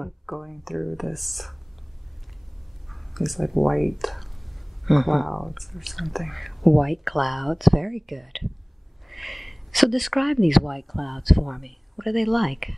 I What? keep going through this, these like white Mhm. clouds or something. White clouds, very good. So describe these white clouds for me. What are they like?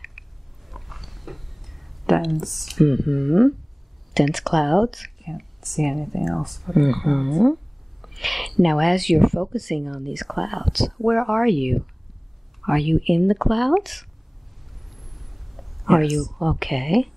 Dense. Mm-hmm. Dense clouds. Can't see anything else but the. Mm-hmm. Now, as you're focusing on these clouds, where are you? Are you in the clouds? Are you okay?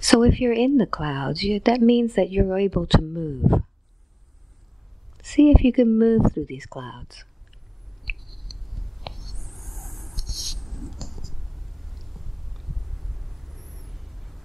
So, if you're in the clouds, you, that means that you're able to move. See if you can move through these clouds.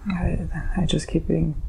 I, I just keep being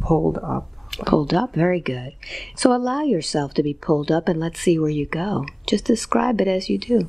pulled up. Pulled up, very good. So, allow yourself to be pulled up and let's see where you go. Just describe it as you do.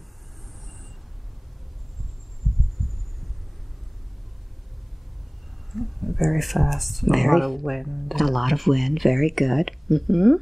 Very fast. Very- A lot of wind. A lot of wind, very good. Mm-hmm.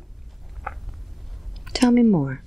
Tell me more.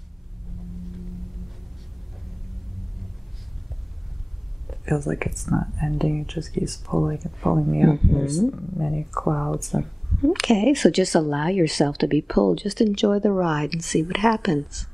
It feels like it's not ending. It just keeps pulling and pulling me up. There's many clouds. And Okay, so just allow yourself to be pulled. Just enjoy the ride and see what happens.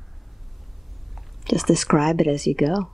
Just describe it as you go.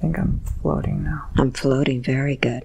Think I'm floating now. I'm floating, very good.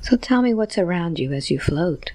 So tell me what's around you as you float.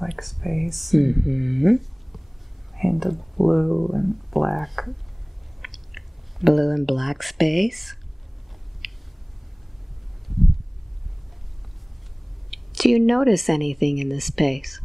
Like space. Mm-hmm. Hint of blue and black. Blue and black space. Do you notice anything in this space?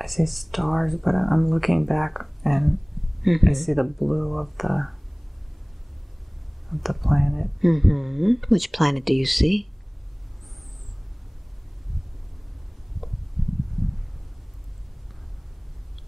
I see stars, but I- I'm looking back and I Mm-hmm. see the blue of the of the planet. Mm-hmm. Which planet do you see?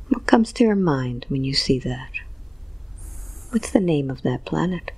What comes to your mind when you see that? What's the name of that planet?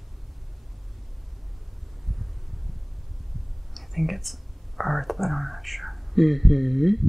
I think it's Earth, but I'm not sure. Mm-hmm.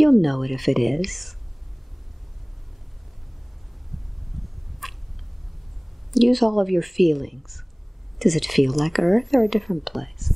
You'll know it if it is. Use all of your feelings. Does it feel like Earth or a different place?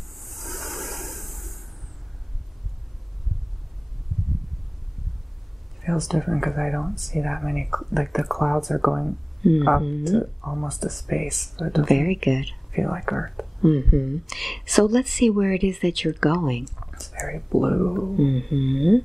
It feels different because I don't see that many. Like the clouds are going Mhm. up to almost to space, so it doesn't Very good. feel like Earth. Mm-hmm. So let's see where it is that you're going. It's very blue. Mm-hmm.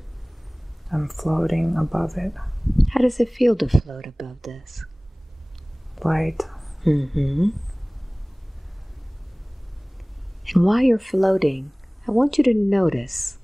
I'm floating above it. How does it feel to float above this? Light. Mm-hmm. And while you're floating, I want you to notice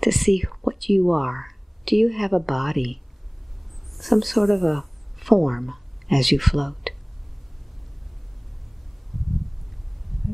to see what you are. Do you have a body? Some sort of a form as you float?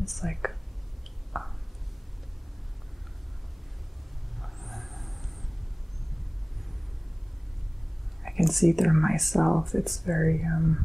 It's like um, I can see through myself. It's very um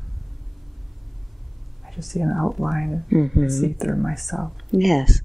I just see an outline. I Mm-hmm. see through myself. Yes.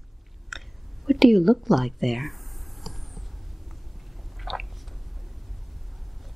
What do you look like there?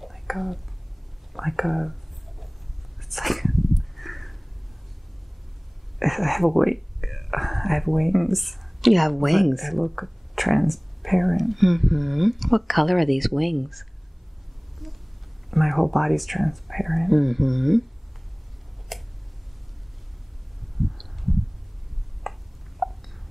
Like a like a it's like I have a wing I have wings. You have but wings. They look transparent. Mm-hmm. What color are these wings? My whole body's transparent. Mm-hmm.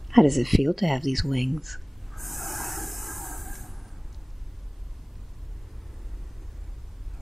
How does it feel to have these wings?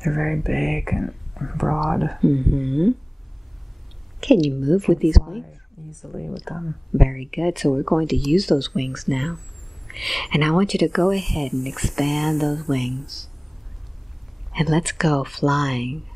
They're very big and broad. Mm-hmm. Can you move with these wings? easily with them. Very good. So we're going to use those wings now. And I want you to go ahead and expand those wings. And let's go flying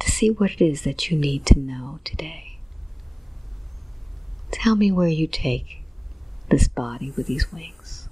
to see what it is that you need to know today. Tell me where you take this body with these wings.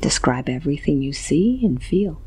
Describe everything you see and feel.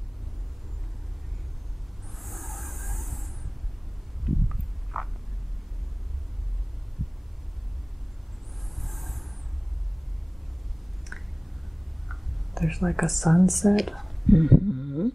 There's like a sunset. Mm-hmm.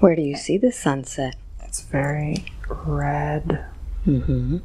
Where do you see the sunset? It's very red, Mm-hmm.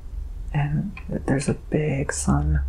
and there's a big sun.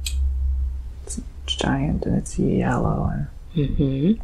It's giant and it's yellow, and Mm-hmm.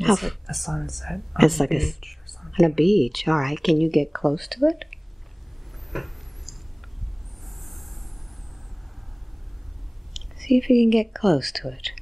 It's like a sunset on It's like a s- beach or something. On a beach. All right. Can you get close to it? See if you can get close to it.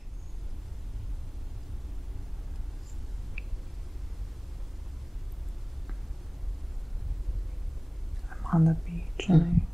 I'm on the beach and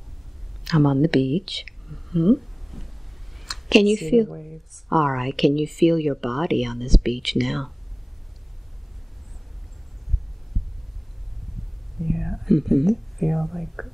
I'm on the beach. hmm Can you see feel? the waves. All right. Can you feel your body on this beach now? Yeah, I Mm-hmm. feel like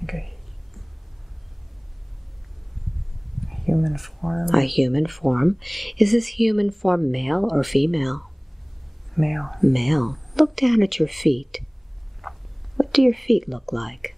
like a, a human form, A human form. Is this human form male or female? male, Male. Look down at your feet. What do your feet look like?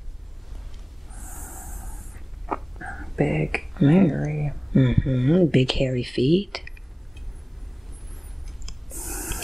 big, hairy, Mm-hmm. Big hairy feet.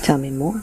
Tell me more.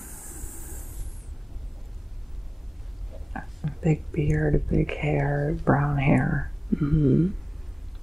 big beard, big hair, brown hair, Mm-hmm.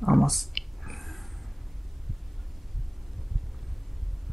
almost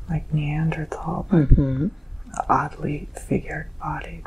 like Neanderthal, but Mm-hmm. oddly figured body,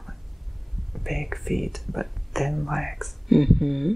with big feet but thin legs. Mm-hmm.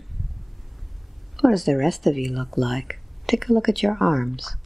What does the rest of you look like? Take a look at your arms.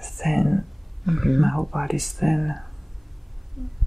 Thin, Mm-hmm. my whole body's thin,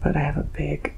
but I have a big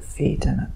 feet and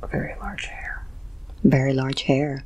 a very large hair. Very large hair.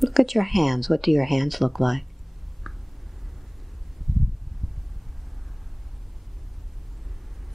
Look at your hands. What do your hands look like?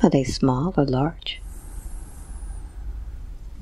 Are they small or large?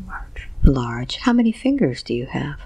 Large. Large. How many fingers do you have?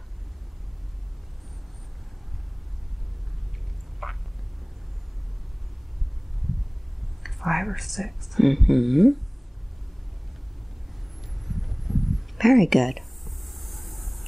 Five or six. Mm-hmm. Very good.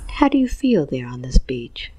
How do you feel there on this beach?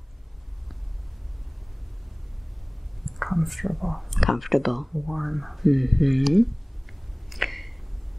Comfortable. Comfortable. Warm. Mm-hmm.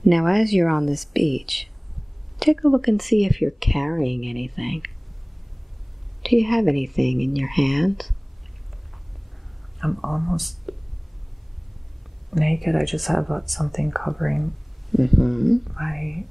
Now, as you're on this beach, take a look and see if you're carrying anything. Do you have anything in your hands? I'm almost naked. I just have something covering Mm-hmm. my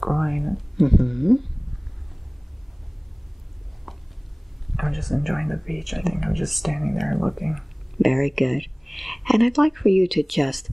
groin. Mm-hmm. I'm just enjoying the beach. I think I'm just standing there looking. Very good. And I'd like for you to just,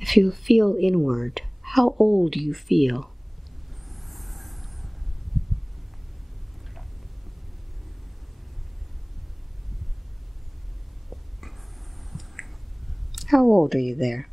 if you feel inward, how old do you feel? How old are you there?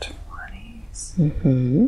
20s. Mm-hmm.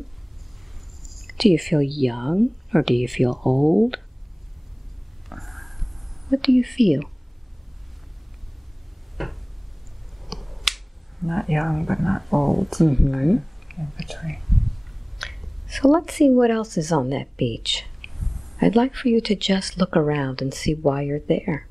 Do you feel young or do you feel old? What do you feel? Not young, but not old. Mm-hmm. In between. So let's see what else is on that beach. I'd like for you to just look around and see why you're there.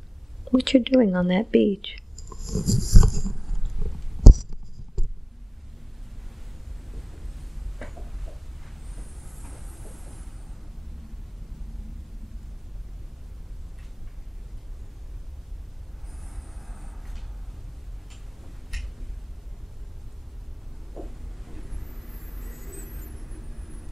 What you're doing on that beach.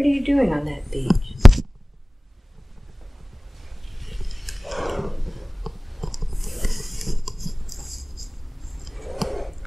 What are you doing on that beach?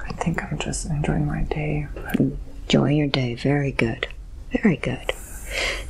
I think I'm just enjoying my day. Enjoying your day. Very good. Very good.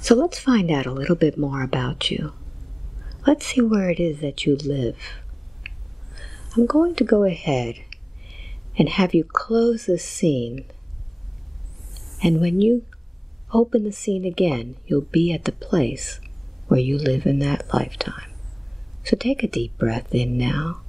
So let's find out a little bit more about you. Let's see where it is that you live. I'm going to go ahead and have you close the scene. And when you open the scene again, you'll be at the place where you live in that lifetime. So take a deep breath in now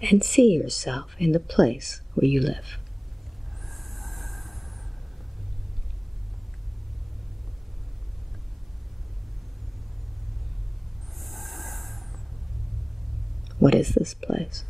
and see yourself in the place where you live. What is this place?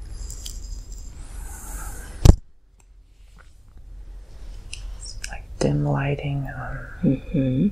It's like dim lighting, um, Mm-hmm.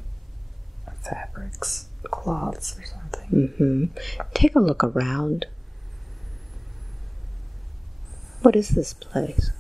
fabrics, cloths, or something. Mm-hmm. Take a look around. What is this place?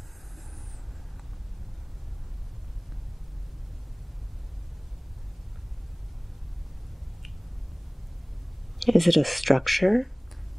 Is it a structure?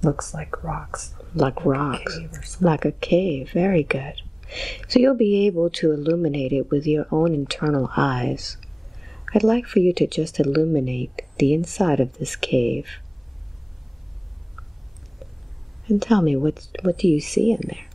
Looks like rocks. Like rocks. Cave. Like a cave. Very good. So you'll be able to illuminate it with your own internal eyes. I'd like for you to just illuminate the inside of this cave. And tell me, what, what do you see in there?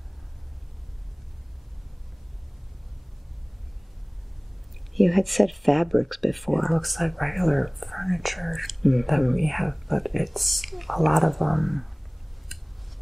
You had said fabrics before. It looks like regular furniture that Mhm. we have, but it's a lot of um,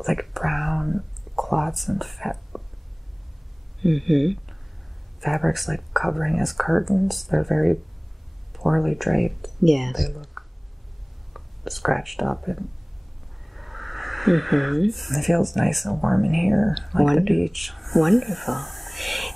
like brown cloths and Mm-hmm. fabrics, like covering as curtains. They're very poorly draped. Yes. They look scratched up, and Mm-hmm. it feels nice and warm in here, like Wonderful. the beach. Wonderful.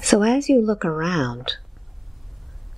So as you look around,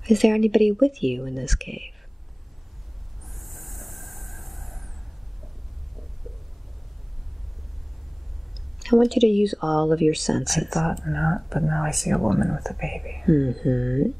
is there anybody with you in this cave? I want you to use all of your senses. I thought not, but now I see a woman with a baby. Mm-hmm.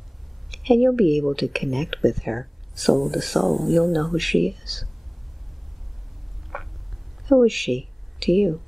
And you'll be able to connect with her soul to soul. You'll know who she is. Who is she to you?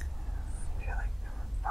I feel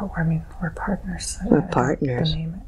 like, I mean, we're partners. We're partners. The name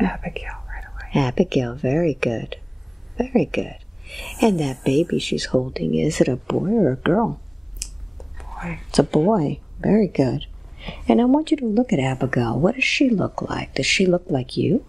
Abigail right away. Abigail, very good. Very good. And that baby she's holding, is it a boy or a girl? Boy, It's a boy. Very good. And I want you to look at Abigail. What does she look like? Does she look like you?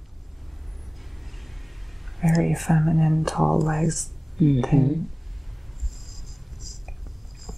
very feminine, tall legs. Mm-hmm.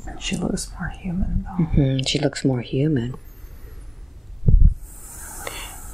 And she looks more human though. hmm She looks more human.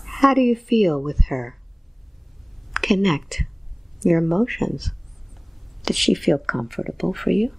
How do you feel with her? Connect your emotions. Does she feel comfortable for you?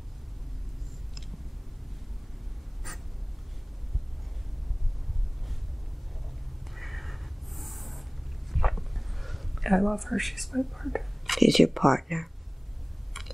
I love her. She's my partner. She's your partner.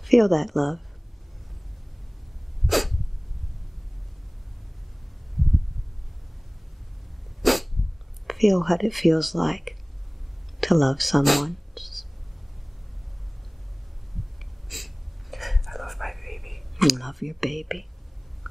Feel that love. Feel what it feels like to love someone. I love my baby. You love your baby.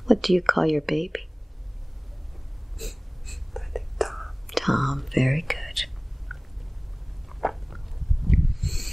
What do you call your baby? I think Tom. Tom. Very good.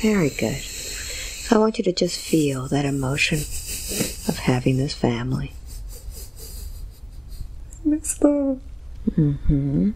Very good. So I want you to just feel that emotion of having this family. Miss love. Mm-hmm.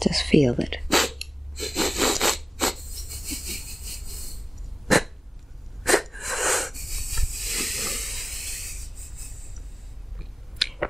Just feel it.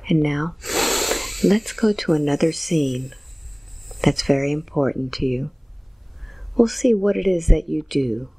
And now, let's go to another scene that's very important to you. We'll see what it is that you do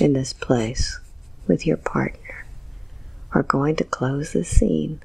in this place with your partner. We're going to close the scene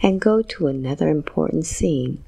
and go to another important scene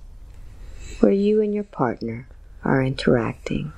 where you and your partner are interacting.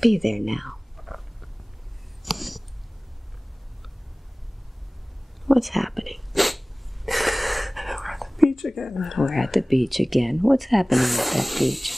Be there now. What's happening? We're at the beach again. We're at the beach again. What's happening at that beach?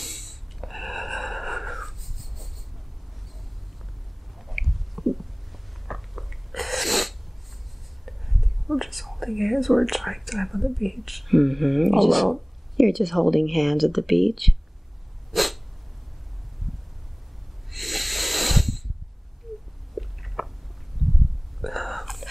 We're just holding hands. We're enjoying time on the beach. Mm-hmm. You're, just, Alone. you're just holding hands at the beach.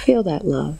Feel that love.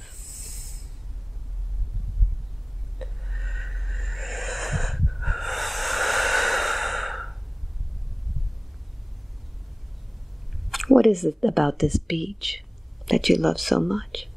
What is it about this beach that you love so much?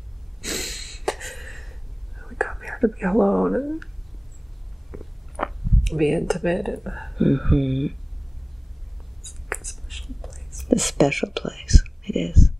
We come here to be alone and be intimate. And mm-hmm. It's like a special place. The special place, it is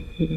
hmm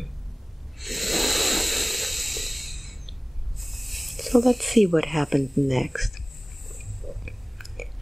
So let's see what happens next.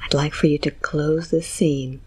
I'd like for you to close this scene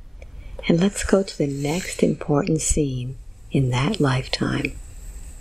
and let's go to the next important scene in that lifetime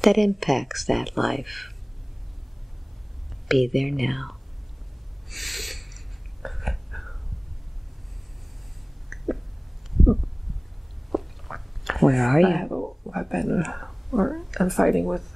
that impacts that life. Be there now. Where are I you? have a weapon or I'm fighting with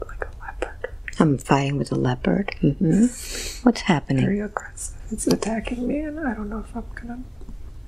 like a leopard. I'm fighting with a leopard. hmm What's happening? Very aggressive. It's attacking me and I don't know if I'm gonna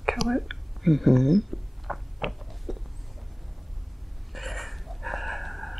kill it. hmm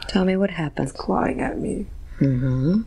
Tell me what happens. Clawing at me. hmm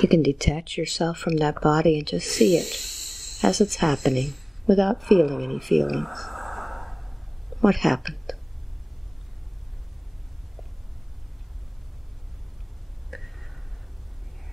You can detach yourself from that body and just see it as it's happening without feeling any feelings. What happened?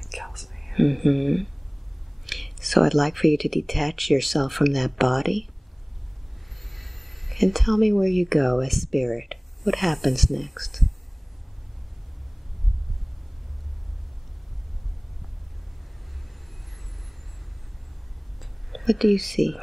It kills me. hmm So I'd like for you to detach yourself from that body and tell me where you go as spirit. What happens next? What do you see?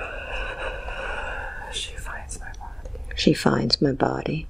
She finds my body. She finds my body.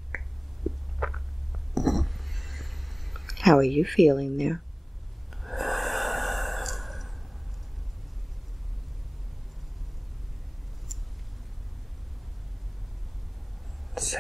How are you feeling there?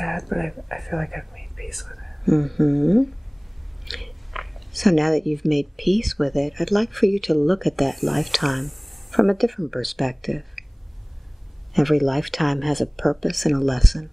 Sad, but I, I feel like I've made peace with it. Mm-hmm. So now that you've made peace with it, I'd like for you to look at that lifetime from a different perspective. Every lifetime has a purpose and a lesson.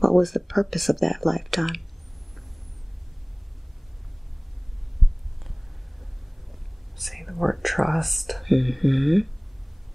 What was the purpose of that lifetime? Saying the word trust. Mm-hmm.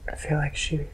I feel like she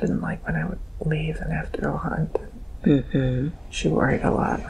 didn't like when I would leave and have to go hunt. hmm She worried a lot.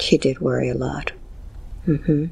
She did worry a lot. hmm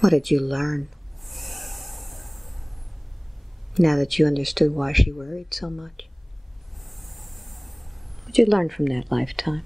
What did you learn? Now that you understood why she worried so much. What did you learn from that lifetime?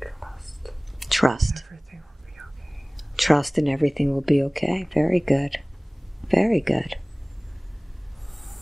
Trust. Trust. Everything will be okay. Trust and everything will be okay. Very good. Very good.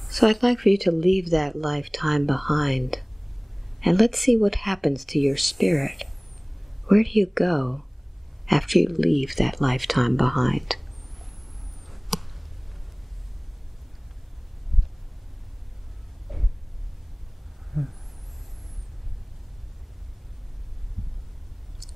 So I'd like for you to leave that lifetime behind. And let's see what happens to your spirit. Where do you go after you leave that lifetime behind?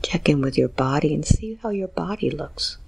Check in with your body and see how your body looks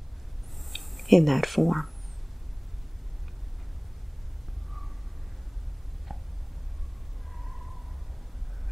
in that form.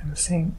I'm seeing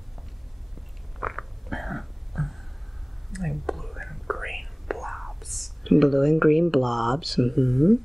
like blue and green blobs. Blue and green blobs. Mm-hmm.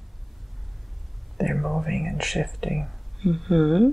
They're moving and shifting. Mm-hmm.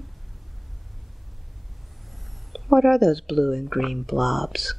What are those blue and green blobs?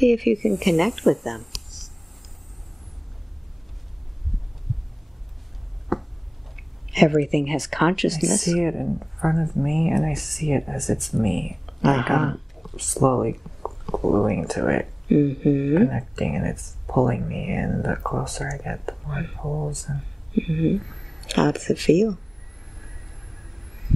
See if you can connect with them. Everything has consciousness. I see it in front of me and I see it as it's me. Like Uh-huh. I'm slowly gluing to it, Mm-hmm. connecting, and it's pulling me in. The closer I get, the more it pulls. And hmm How does it feel?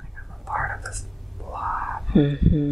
I'm a part of this blob.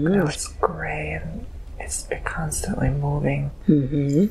Mm-hmm. Now it's gray and it's it constantly moving Mm-hmm.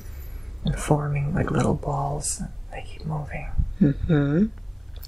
and forming like little balls. And they keep moving. Mm-hmm.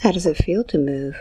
How does it feel to move?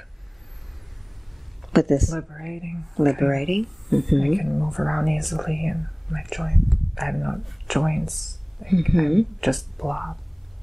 With this Liberating. liberating? I Mm-hmm. can move around easily and my joint. I have no joints. Like, Mhm. I'm just blob.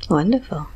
Wonderful.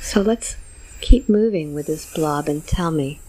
So let's keep moving with this blob and tell me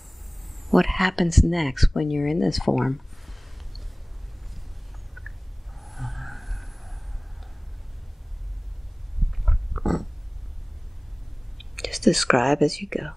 what happens next when you're in this form. Just describe as you go.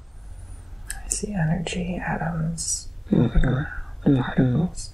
I see energy, atoms mm-hmm. moving around, and particles.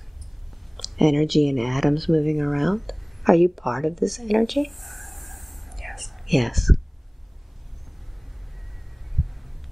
Energy and atoms moving around. Are you part of this energy? Yes. Yes.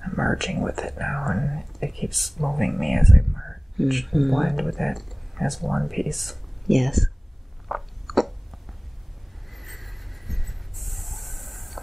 I'm merging with it now, and it keeps moving me as I merge and blend with it as one piece. Yes.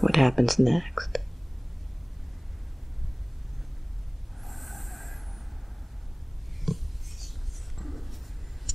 What happens next?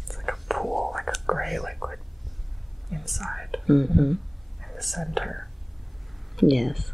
It's like a pool, like a gray liquid inside Mm-hmm. in the center. Yes.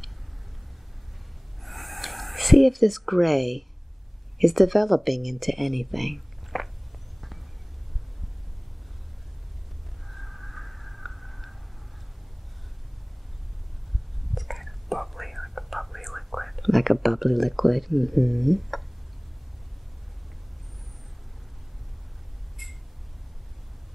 See if this gray is developing into anything. It's kind of bubbly, like a bubbly liquid. Like a bubbly liquid. Mm-hmm.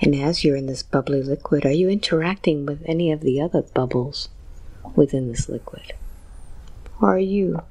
And as you're in this bubbly liquid, are you interacting with any of the other bubbles within this liquid? Or are you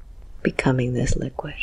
becoming this liquid?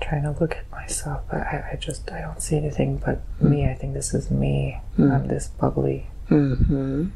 Trying to look at myself, but I, I just I don't see anything but me. I think this is me. I'm this bubbly Mm-hmm.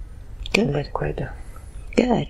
Good. liquid. Good.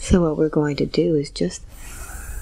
So, what we're going to do is just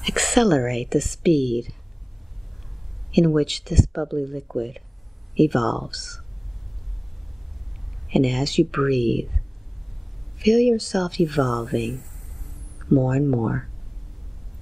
accelerate the speed in which this bubbly liquid evolves. And as you breathe, feel yourself evolving more and more.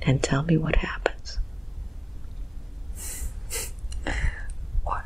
And tell me what happens. What?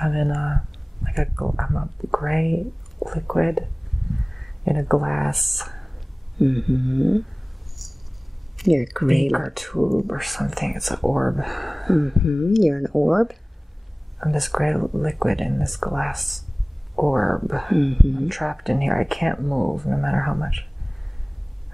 I'm in a like a I'm a gray liquid in a glass Mm-hmm. You're a gray. beaker tube or something. It's an orb. Mm-hmm. You're an orb. I'm this gray liquid in this glass orb. Mm-hmm. I'm trapped in here. I can't move no matter how much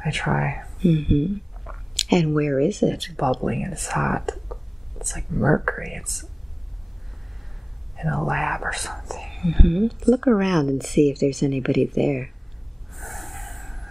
I try. Mm-hmm. And where is it? It's bubbling and it's hot. It's like mercury. It's in a lab or something. hmm Look around and see if there's anybody there.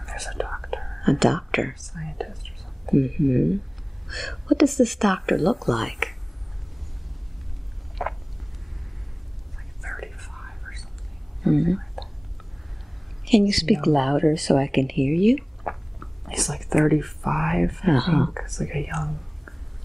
There's a doctor, A doctor. scientist or something. hmm What does this doctor look like? Like 35 or something. Mhm. Can you speak louder so I can hear you? He's like 35, I Uh-huh. think. He's like a young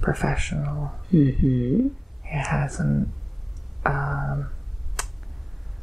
professional. Mm-hmm. He has an um,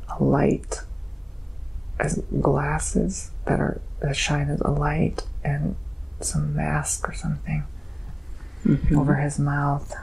a light as glasses that are that shine as a light and some mask or something Mhm. over his mouth.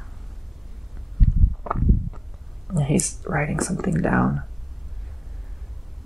And he's writing something down.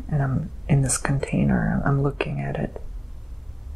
And I'm in this container. I'm looking at it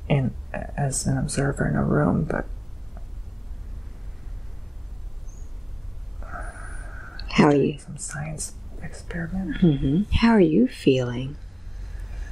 in as an observer in a room, but How are you? some science experiment. hmm How are you feeling,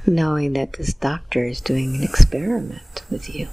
knowing that this doctor is doing an experiment with you?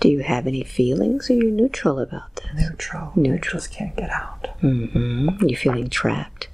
Do you have any feelings, or you're neutral about this? Neutral. Neutral. Just can't get out. Mm-hmm. You're feeling trapped.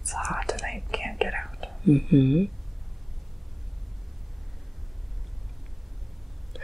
It's hot and I can't get out. Mm-hmm.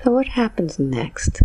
So what happens next?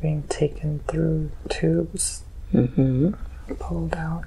Being taken through tubes, Mm-hmm. pulled out.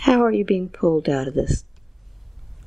How are you being pulled out of this?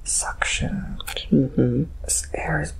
Suction. Mm-hmm. This air is.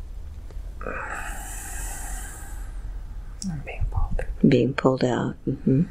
I'm being pulled Being pulled out. Mm-hmm.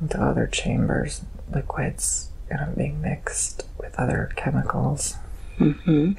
into other chambers, liquids, and I'm being mixed with other chemicals. Mm-hmm.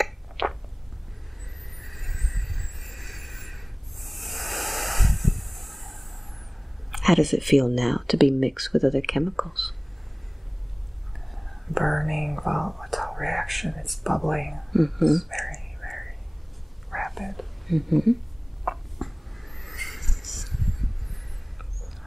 How does it feel now to be mixed with other chemicals? Burning, volatile reaction. It's bubbling. Mm-hmm. It's very, very rapid. Mm-hmm.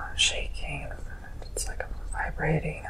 I'm shaking. It's like I'm vibrating.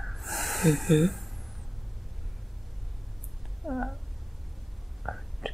Mm-hmm.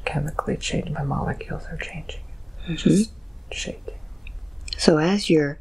Chemically changing. My molecules are changing. Mm-hmm. Just shaking. So as your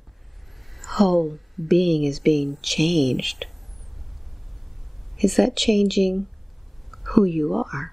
whole being is being changed, is that changing who you are?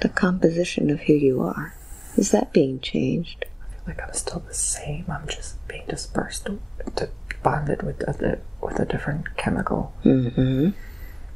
The composition of who you are. Is that being changed? I feel like I'm still the same. I'm just being dispersed, to, bonded with a, with a different chemical. Mm-hmm.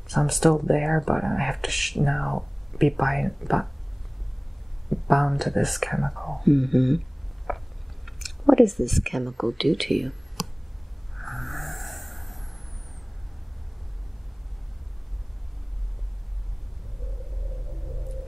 So I'm still there, but I have to sh- now be bind, bu- bound to this chemical. Mm-hmm. What does this chemical do to you?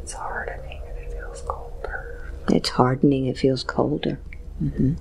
It's hardening and it feels colder. It's hardening, it feels colder. Mm-hmm.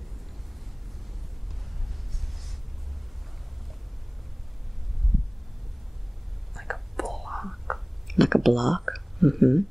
Like a block. Like a block. Mm-hmm.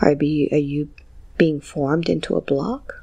Are, be, are you being formed into a block?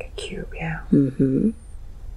A cube, yeah. Mm-hmm.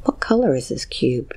What color is this cube?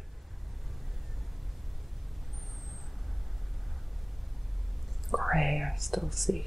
Gray, I still see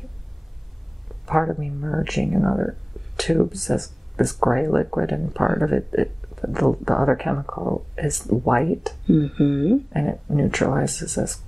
part of me merging in other tubes as this gray liquid, and part of it, it the, the other chemical is white, Mm-hmm. and it neutralizes as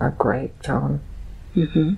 a gray tone. Mm-hmm.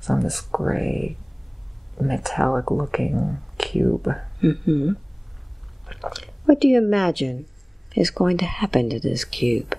So I'm this gray, metallic looking cube. Mm-hmm. What do you imagine is going to happen to this cube?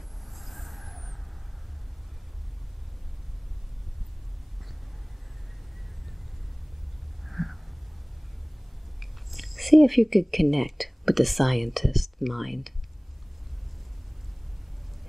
See if you could connect with the scientist mind.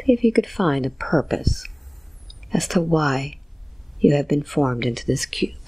See if you could find a purpose as to why you have been formed into this cube.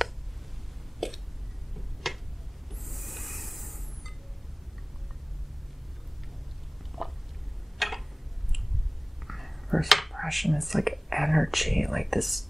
First impression is like energy, like this.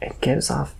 It gives off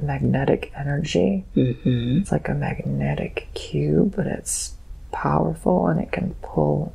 magnetic energy. Mm-hmm. It's like a magnetic cube, but it's powerful and it can pull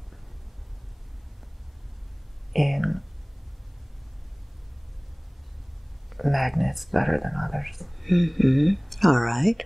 in magnets better than others. Mm-hmm. All right.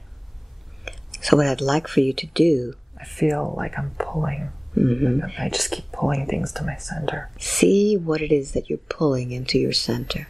So, what I'd like for you to do, I feel like I'm pulling. Mhm, I just keep pulling things to my center. see what it is that you're pulling into your center.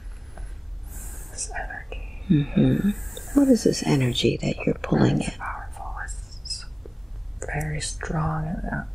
This energy. Mm-hmm. What is this energy that you're pulling It's in? powerful. It's very strong. Uh,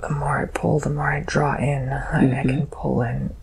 the more I pull, the more I draw in. I, I can pull in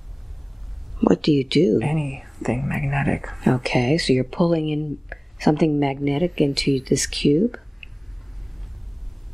What do you do? anything magnetic. Okay, so you're pulling in something magnetic into this cube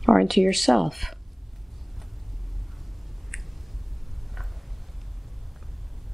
or into yourself.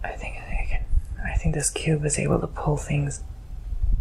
I think I can. I think this cube is able to pull things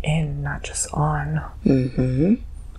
in, not just on. Mm-hmm.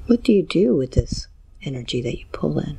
What do you do with this energy that you pull in?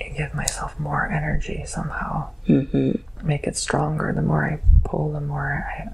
I give myself more energy somehow. Mm-hmm. Make it stronger. The more I pull, the more I.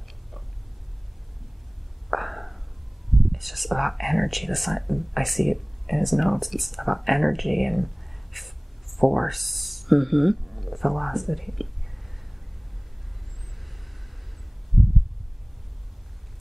It's just about energy. The sign, I see it in his notes. It's about energy and f- force, Mm-hmm. velocity.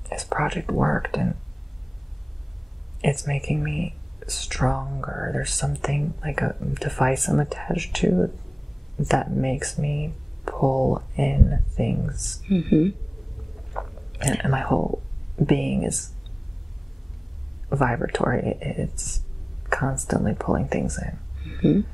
This project worked, and it's making me stronger. There's something like a device I'm attached to that makes me pull in things, Mm-hmm. and, and my whole being is vibratory. It- It's constantly pulling things in.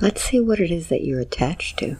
Let's see what it is that you're attached to.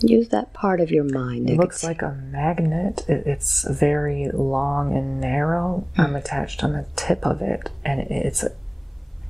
Use that part of your mind. It looks like a magnet. It, it's very long and narrow. I'm attached on the tip of it, and it, it's a,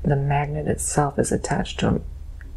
the magnet itself is attached to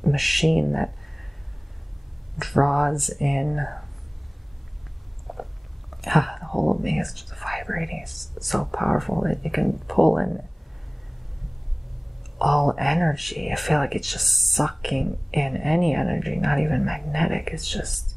a machine that draws in. Ah, the whole of me is just vibrating. It's so powerful that it can pull in all energy. I feel like it's just sucking in any energy, not even magnetic. It's just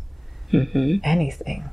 Mm-hmm. anything.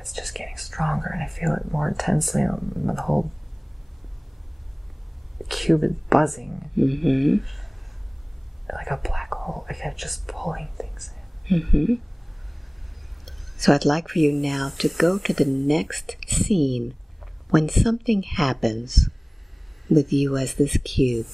It's just getting stronger, and I feel it more intensely. Um, The whole cube is buzzing Mm-hmm. like a black hole. Like it's just pulling things in. Mm-hmm. So I'd like for you now to go to the next scene when something happens with you as this cube.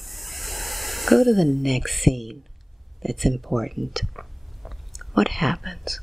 Go to the next scene that's important. What happens?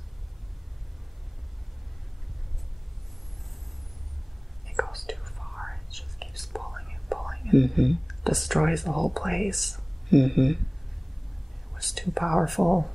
It goes too far. It just keeps pulling and pulling and Mm-hmm. destroys the whole place. Mm-hmm. It was too powerful.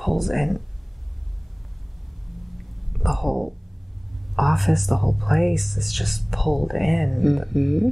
Pulls in the whole office, the whole place is just pulled in. Mm-hmm.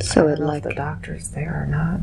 So it like the doctor's there or not.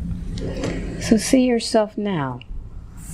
so see yourself now.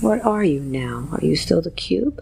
What are you now? Are you still the cube?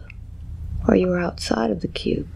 Or you are outside of the cube?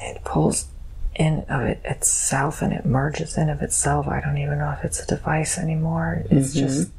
It pulls in of it itself and it merges in of itself. I don't even know if it's a device anymore. It's Mhm. just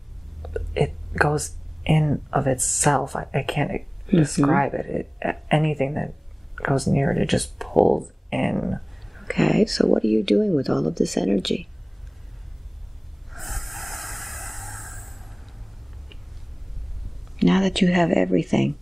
it goes in of itself. I, I can't describe it. it. Anything that goes near it, it just pulls in. Okay, so what are you doing with all of this energy? Now that you have everything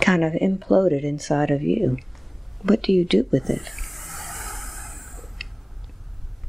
kind of imploded inside of you, what do you do with it?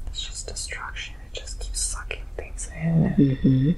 It's just destruction. It just keeps sucking things in. Mm-hmm.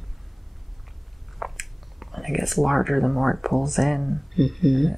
And it gets larger the more it pulls in. Mm-hmm.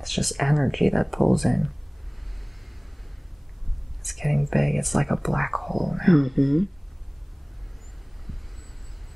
It's just energy that pulls in. It's getting big. It's like a black hole now. Mm-hmm.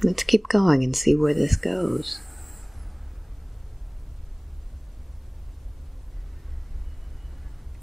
Let's keep going and see where this goes.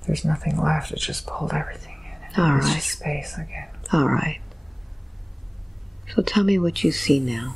There's nothing left. It just pulled everything in. All it's right. just space again. All right. So tell me what you see now.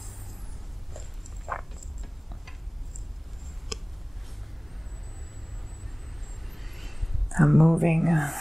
I'm moving uh,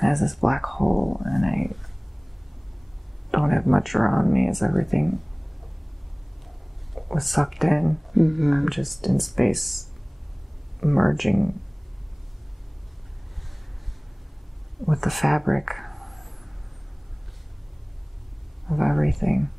as this black hole, and I don't have much around me as everything was sucked in. Mm-hmm. I'm just in space, merging with the fabric of everything.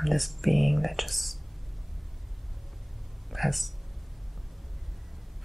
I'm this being that just has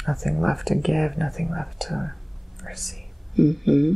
nothing left to give, nothing left to receive. Mm-hmm.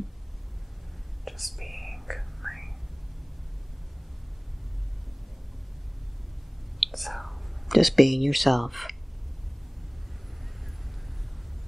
Just being my self. Just being yourself.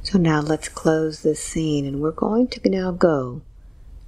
So now let's close this scene and we're going to now go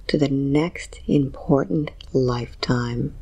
to the next important lifetime.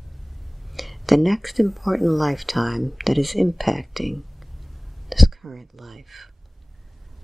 The next important lifetime that is impacting this current life.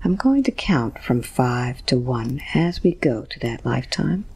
I'm going to count from five to one as we go to that lifetime.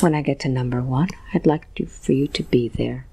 When I get to number one, I'd like to, for you to be there.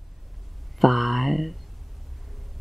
Five,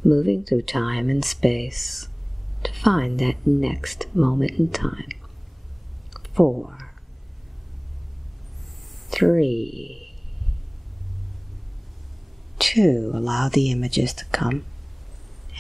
moving through time and space to find that next moment in time. Four, three, two, allow the images to come,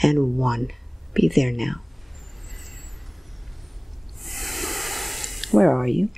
and one, be there now. Where are you?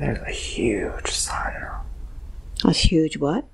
And there's a huge sun. A huge what?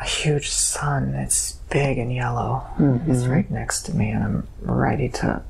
a huge sun. It's big and yellow. It's right next to me, and I'm ready to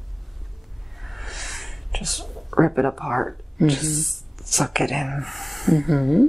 just rip it apart. Just suck it in. Mm-hmm.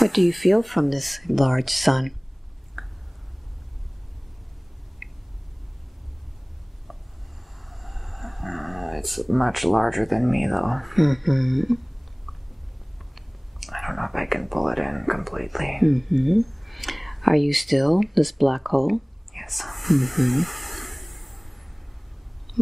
What do you feel from this large sun? It's much larger than me, though. Mm-hmm. I don't know if I can pull it in completely. Mm-hmm. Are you still this black hole? Yes. Mm-hmm.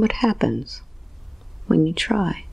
What happens when you try?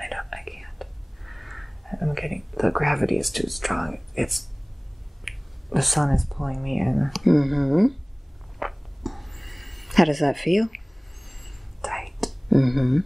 I don't. I can't. I'm getting. The gravity is too strong. It's. The sun is pulling me in Mm-hmm. How does that feel? tight. Mm-hmm.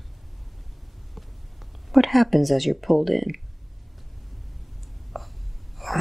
What happens as you're pulled in?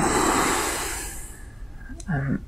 I'm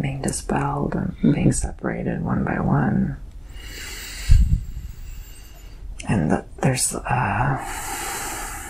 being dispelled and being separated one by one. And the, there's uh,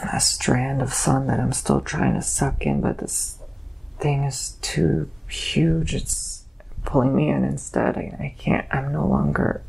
a strand of sun that I'm still trying to suck in, but this thing is too huge. It's pulling me in instead. I, I can't, I'm no longer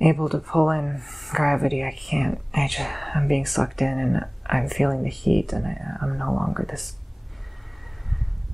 able to pull in gravity. I can't, I just, I'm being sucked in and I'm feeling the heat and I, I'm no longer this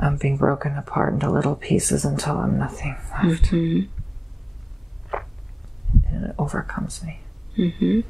I'm being broken apart into little pieces until I'm nothing left. Mm-hmm. And it overcomes me. Mm-hmm.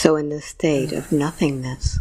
So, in this state of nothingness,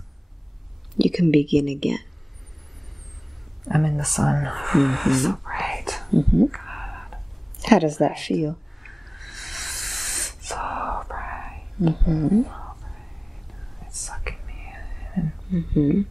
you can begin again. I'm in the sun. Mm-hmm. So bright. Mm-hmm. How does that feel? So bright. Mm-hmm. It's sucking me in. Mm-hmm.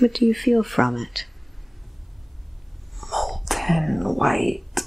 What do you feel from it? Molten white.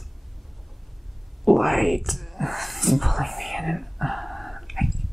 Light. It's pulling me in. And, uh,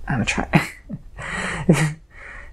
I'm trying.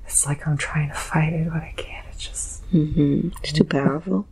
it's like I'm trying to fight it, but I can't. It's just. Mm-hmm. It's too powerful.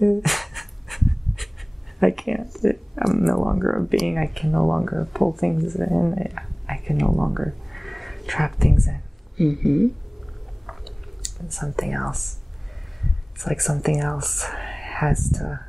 I can't. I'm no longer a being. I can no longer pull things in. I, I can no longer trap things in. Mm-hmm. And something else. It's like something else has to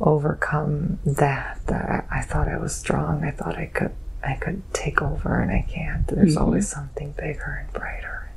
overcome that. That I, I thought I was strong. I thought I could. I could take over, and I can't. There's Mhm. always something bigger and brighter,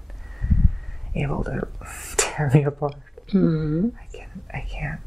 and able to tear me apart. Mm-hmm. I can. I can't.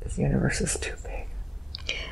This universe is too big.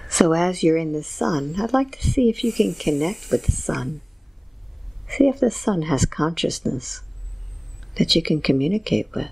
So, as you're in the sun, I'd like to see if you can connect with the sun. See if the sun has consciousness that you can communicate with.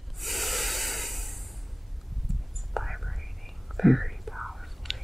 It's vibrating very powerfully.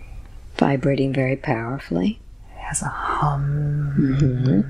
Vibrating very powerfully. It has a hum. Mm-hmm.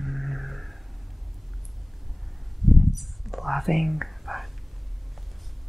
It's loving, but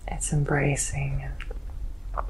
it's embracing and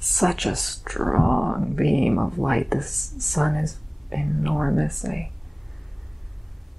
such a strong beam of light. This sun is enormous. I,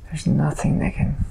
there's nothing that can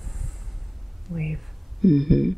leave, Mm-hmm.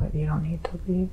but you don't need to leave.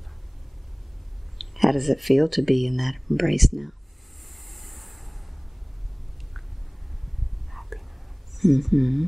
How does it feel to be in that embrace now? Mm-hmm.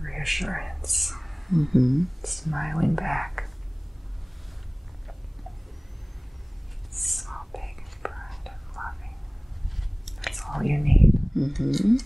reassurance, Mm-hmm. smiling back. So big and bright and loving. That's all you need. Mm-hmm.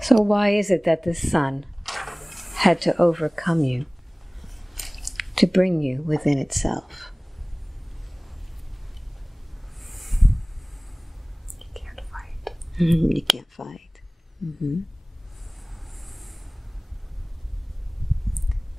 So, why is it that the sun had to overcome you to bring you within itself? You can't fight. Mhm, You can't fight. Mm-hmm.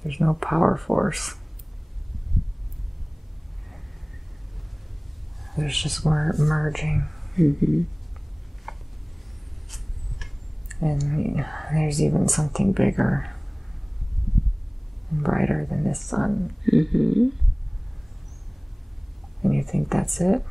There's no power force. There's just mer- merging. Mm-hmm. And there's even something bigger and brighter than this sun. Mm-hmm. And you think that's it?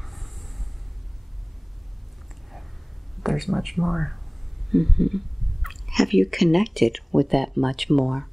There's much more. Mm-hmm. Have you connected with that much more?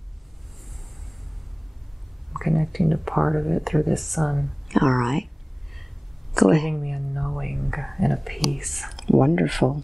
I'm connecting to part of it through this sun. All right. It's Go ahead. giving me a knowing and a peace. Wonderful.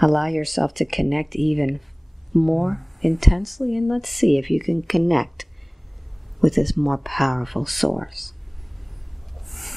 Allow yourself to connect even more intensely, and let's see if you can connect with this more powerful source.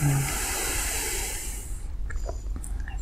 I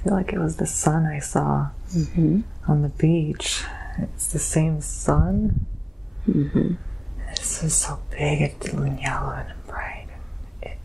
feel like it was the sun I saw Mm-hmm. on the beach. It's the same sun. Mm-hmm. This is so big it's yellow and bright. And it,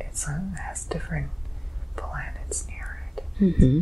it's, it has different planets near it. Mm-hmm.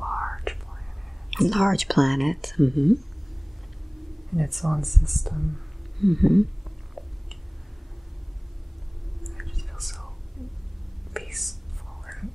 Large planet. Large planet. Mm-hmm. In its own system. Mm-hmm. I just feel so peaceful. And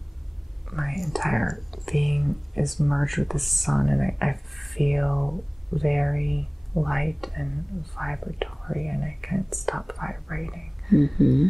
my entire being is merged with the sun, and I, I feel very light and vibratory, and I can't stop vibrating. Mm-hmm.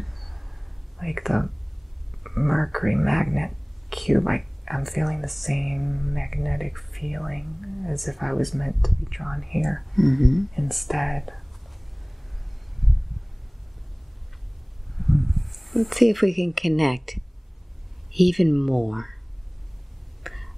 Like the Mercury magnet cube, I, I'm feeling the same magnetic feeling as if I was meant to be drawn here Mm-hmm. instead. Let's see if we can connect even more.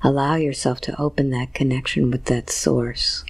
Allow yourself to open that connection with that source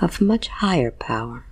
of much higher power.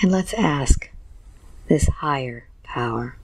And let's ask this higher power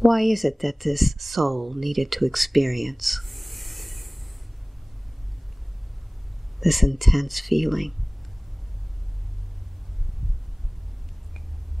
why is it that this soul needed to experience this intense feeling,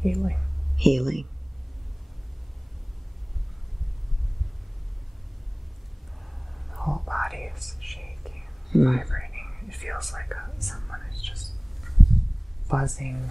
Healing. healing? The whole body is shaking, Mm. vibrating. It feels like uh, someone is just buzzing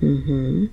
Mm-hmm.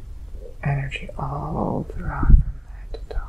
energy all throughout from head to toe.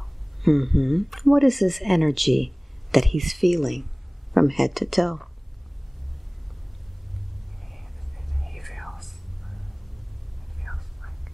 Mm-hmm. What is this energy that he's feeling from head to toe? He feels. It feels like.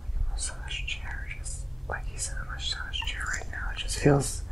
Like a massage chair, just like he's in a massage chair right now. It just feels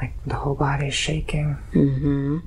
like the whole body is shaking, Mm-hmm.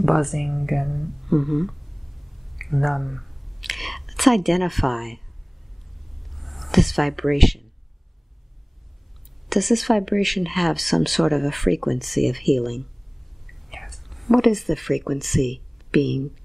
buzzing, and Mm-hmm. numb. Let's identify this vibration. Does this vibration have some sort of a frequency of healing? Yes. What is the frequency being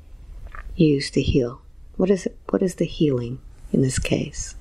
used to heal? What is it, what is the healing in this case?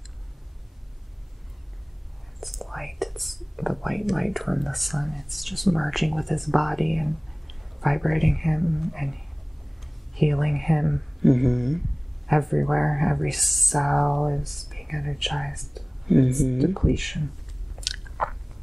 It's light. It's the white light from the sun. It's just merging with his body and vibrating him and healing him Mm-hmm. everywhere. Every cell is being energized. It's Mhm. depletion.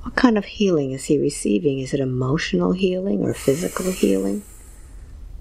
What kind of healing is he receiving? Is it emotional healing or physical healing?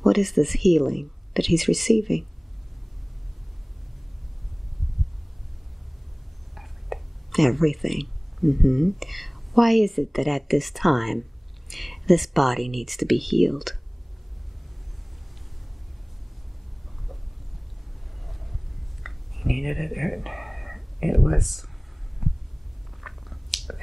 What is this healing that he's receiving? Everything. Everything. Hmm Why is it that at this time this body needs to be healed? He needed it. It, it was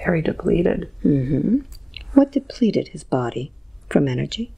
very depleted. hmm What depleted his body from energy?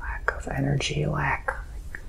Lack of energy. Lack.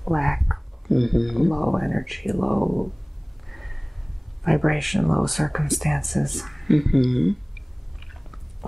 Lack. Hmm Low energy. Low vibration. Low circumstances. hmm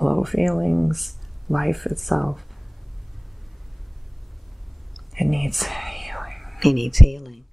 Low feelings. Life itself. It needs healing. It needs healing.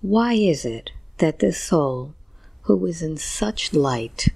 Why is it that this soul, who is in such light,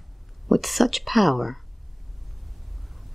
with such power,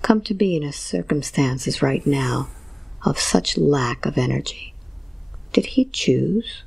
come to be in a circumstances right now of such lack of energy? Did he choose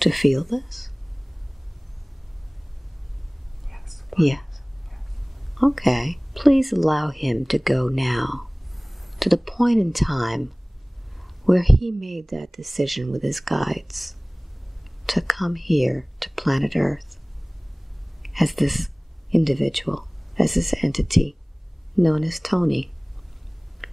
to feel this? Yes. Yes. Okay. Please allow him to go now to the point in time where he made that decision with his guides to come here to planet Earth as this individual, as this entity known as Tony.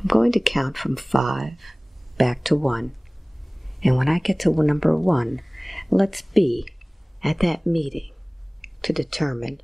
I'm going to count from five back to one. And when I get to number one, let's be at that meeting to determine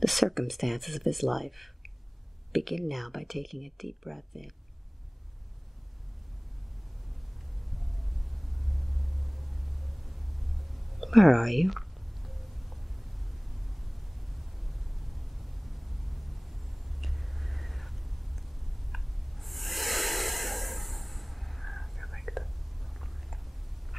the circumstances of his life. Begin now by taking a deep breath in. Where are you?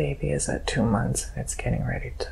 Baby is at two months and it's getting ready to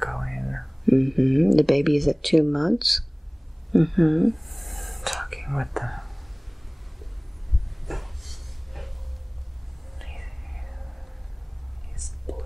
go in. Mm-hmm. The baby is at two months. Mm-hmm. Talking with the He's blue.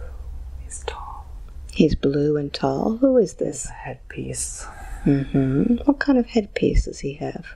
He's tall. He's blue and tall. Who is this? His headpiece. Mm-hmm. What kind of headpiece does he have?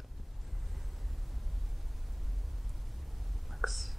Looks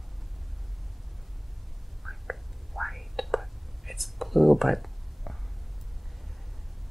like white, but it's blue, but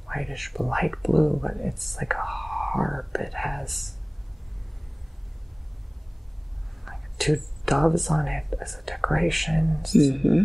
whitish, light blue, but it's like a harp. It has like two doves on it as a decoration. Mm-hmm.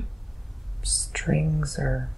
Strings or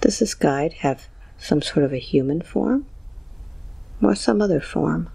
Does this guide have some sort of a human form? Or some other form?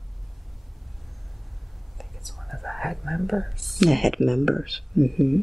I think it's one of the head members. The head members. Mm-hmm.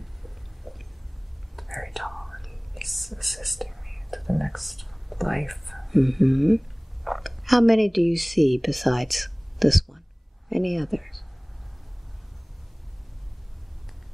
Very tall. and He's assisting me to the next life. Mm-hmm. How many do you see besides this one? Any others?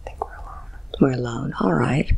I think we're alone. We're alone. All right.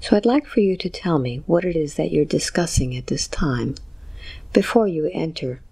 So I'd like for you to tell me what it is that you're discussing at this time before you enter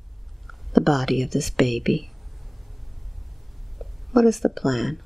the body of this baby. What is the plan?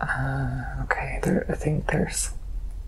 Uh, okay, there, I think there's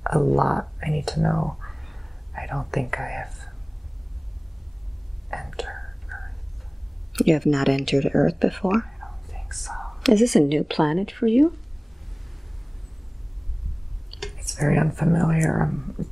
a lot I need to know. I don't think I have entered Earth. You have not entered Earth before? I don't think so. Is this a new planet for you? It's very unfamiliar. I'm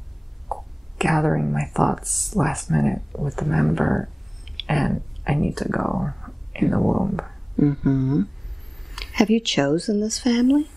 gathering my thoughts last minute with the member, and I need to go in the womb. Mm-hmm. Have you chosen this family?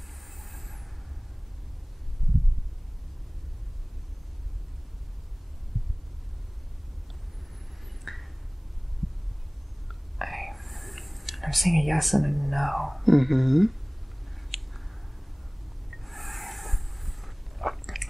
I, I'm saying a yes and a no. Mm-hmm.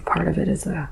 Part of it is a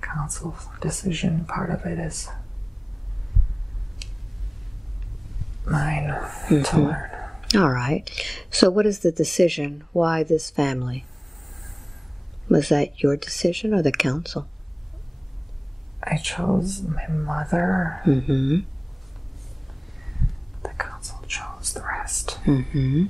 council decision. Part of it is mine to learn. All right. So what is the decision? Why this family? Was that your decision or the council? I chose my mother. Mm-hmm. The council the rest. Mm-hmm.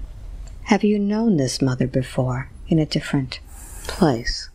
Have you known this mother before in a different place?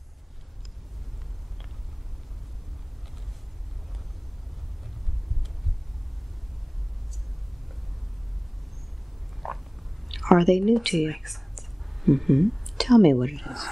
Are they new to you? Mm-hmm. Tell me what it is.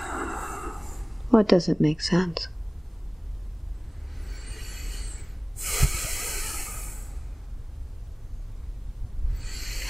What doesn't make sense?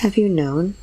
Have you known?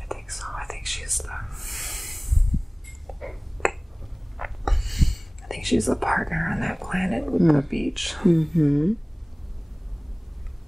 I think so. I think she's the. I think she's the partner on that planet with the beach. Mm-hmm.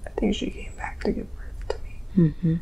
I think she came back to give birth to me. Mm-hmm.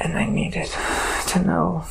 And I needed to know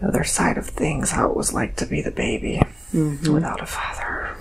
the other side of things, how it was like to be the baby Mm-hmm. without a father.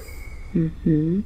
Mm-hmm.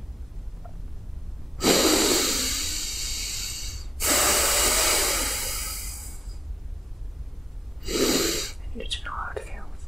I needed to know how it feels.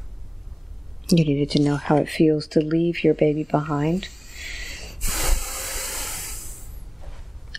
You needed to know how it feels to leave your baby behind.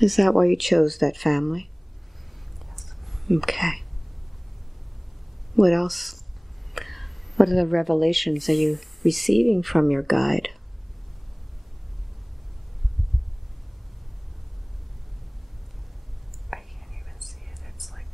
Is that why you chose that family? Okay. What else What are the revelations are you receiving from your guide? I can't even see it. It's like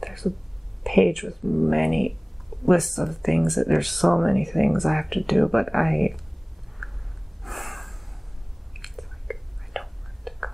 there's a page with many lists of things that there's so many things I have to do, but I it's like I don't want to go.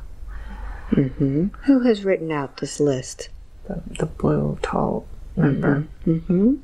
Mm-hmm. Who has written out this list? The, the blue tall member. Mm-hmm.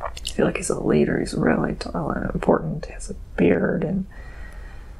I feel like he's a leader. He's really tall and important. He has a beard and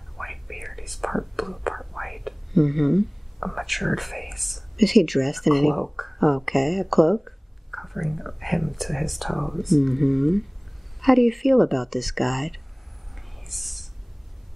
a white beard. He's part blue, part white. Mm-hmm. A matured face. Is he dressed in any? Cloak Okay, a cloak. Covering him to his toes. Mm-hmm. How do you feel about this guide? He's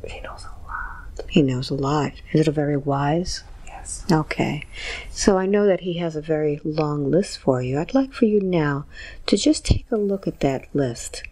he knows a lot. He knows a lot. Is it a very wise? Yes. Okay. So I know that he has a very long list for you. I'd like for you now to just take a look at that list,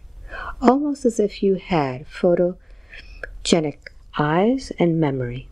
almost as if you had photogenic eyes and memory.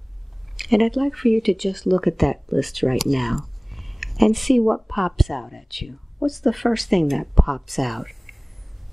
And I'd like for you to just look at that list right now and see what pops out at you. What's the first thing that pops out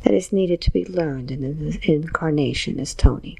that is needed to be learned in the incarnation as Tony?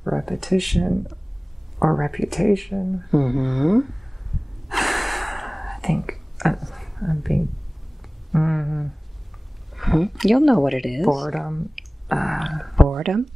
Repetition or reputation. Mm-hmm. I think I, I'm being mm, You'll know what it is. boredom. Uh, Boredom.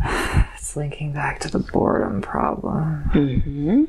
It's linking back to the boredom problem. Mm-hmm.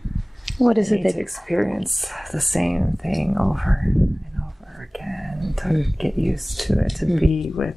What is I it need that to experience the same thing over and over again to get used to it, to be with,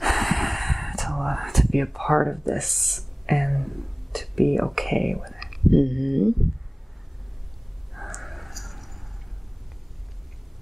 to, uh, to be a part of this and to be okay with it. Mm-hmm.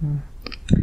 I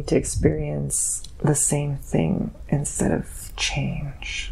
need to experience the same thing instead of change.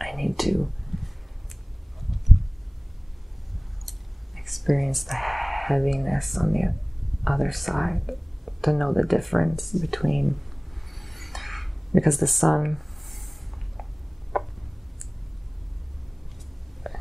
I need to experience the heaviness on the other side to know the difference between because the sun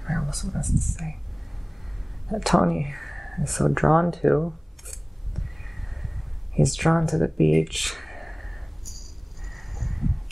I almost want to say that Tony is so drawn to He's drawn to the beach.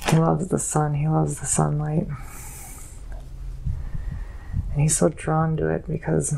He loves the sun. He loves the sunlight. And he's so drawn to it because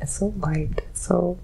it's so light, it's so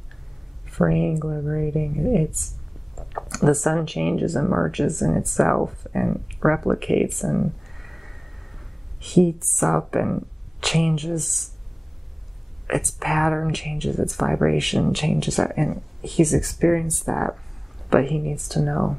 freeing, liberating. It's the sun changes and merges in itself and replicates and heats up and changes its pattern changes, its vibration changes, and he's experienced that, but he needs to know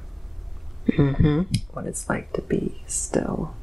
Mm-hmm. what it's like to be still.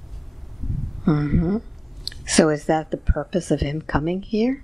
Mm-hmm. So is that the purpose of him coming here?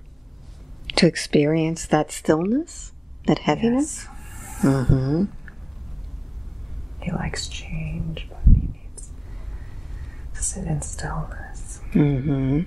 To experience that stillness? That heaviness? Yes. Mm-hmm. He likes change, but he needs to sit in stillness. Mm-hmm.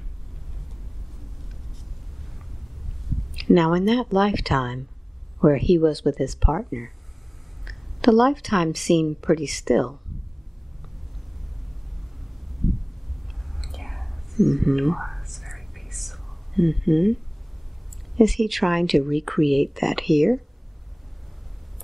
Now in that lifetime where he was with his partner, the lifetime seemed pretty still. Yes, Mm-hmm. it was very peaceful. Mm-hmm. Is he trying to recreate that here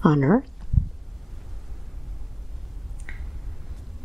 on Earth?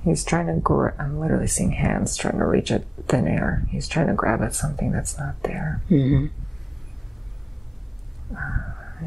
He's trying to grab, I'm literally seeing hands trying to reach at thin air. He's trying to grab at something that's not there. Mm-hmm.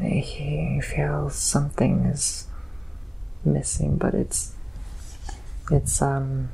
He feels something is missing, but it's it's um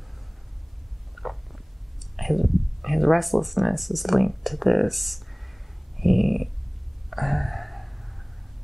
his his restlessness is linked to this. He uh,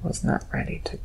was not ready to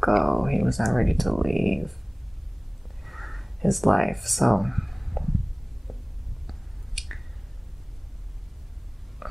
go. He was not ready to leave his life. So.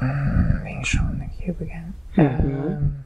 Mm, being shown the cube again. Mhm. Um,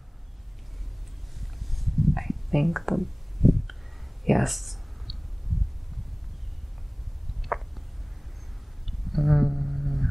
I think the yes. Mm.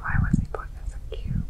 Why was he put as a cube?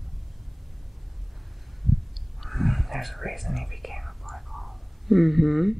There's a reason he became a black hole. Mm-hmm.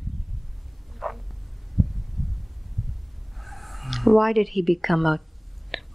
Why did he become a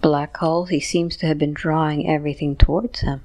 black hole? He seems to have been drawing everything towards him.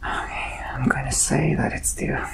I'm going to say that it's the. I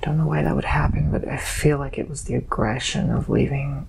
don't know why that would happen, but I feel like it was the aggression of leaving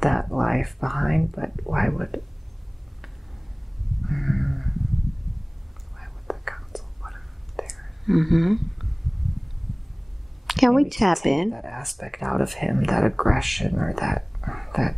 that life behind. But why would. Hmm, why would the council put him there? Mm-hmm. Can we tap in? that aspect out of him, that aggression or that that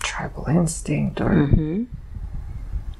tribal instinct or Mm-hmm.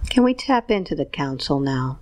Can we tap into the council now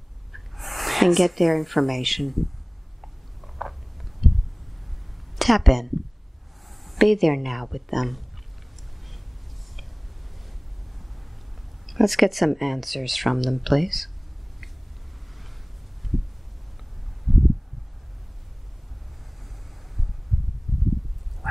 and get their information? Tap in. Be there now with them. Let's get some answers from them, please.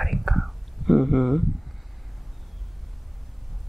letting go. Mm-hmm.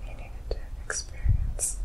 He needed to experience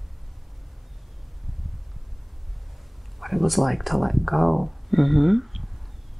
what it was like to let go Mm-hmm.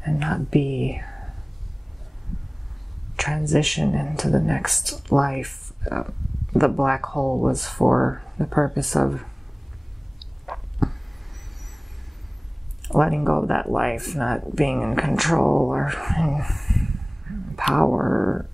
and not be transition into the next life. Uh, the black hole was for the purpose of letting go of that life, not being in control or in power.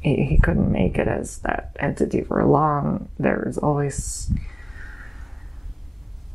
He, he couldn't make it as that entity for long. There is always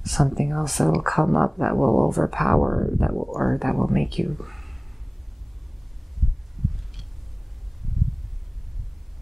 something else that will come up that will overpower that will or that will make you.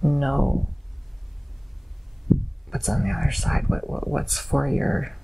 Know what's on the other side? What, what what's for your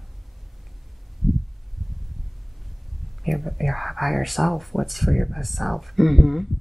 your your higher self? What's for your best self? Mm-hmm.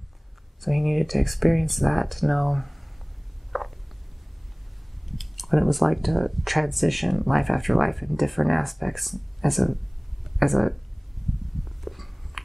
so he needed to experience that to know what it was like to transition life after life in different aspects as a as a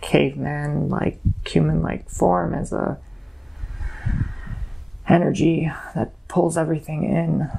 caveman like human like form as a energy that pulls everything in.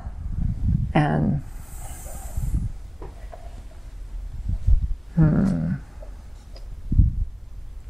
And hmm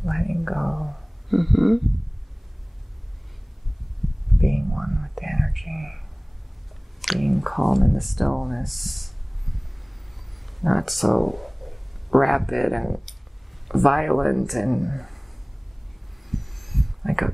letting go. Mm-hmm. being one with the energy, being calm in the stillness, not so rapid and violent and like a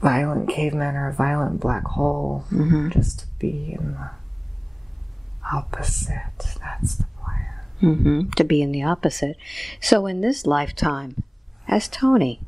violent caveman or a violent black hole, Mm-hmm. just to be in the opposite. That's the plan. Mm-hmm. To be in the opposite. So in this lifetime, as Tony,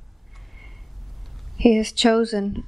he has chosen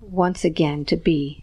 once again to be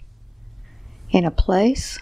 in a place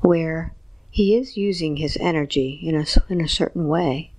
where he is using his energy in a, in a certain way.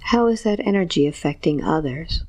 How is that energy affecting others?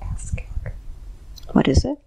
Asking. What is it?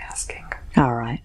Asking. All right.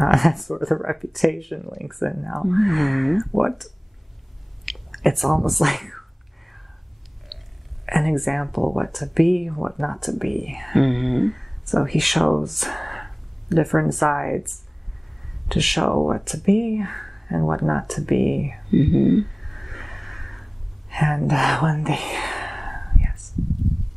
Uh, that's where the reputation links in now. Mm-hmm. what it's almost like an example what to be what not to be Mm-hmm. so he shows different sides to show what to be and what not to be Mm-hmm. and uh, when they yes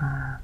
uh,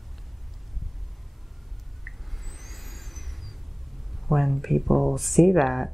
when people see that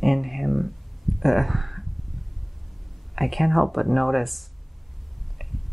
in him uh, i can't help but notice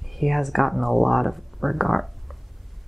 he has gotten a lot of regard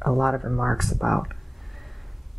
a lot of remarks about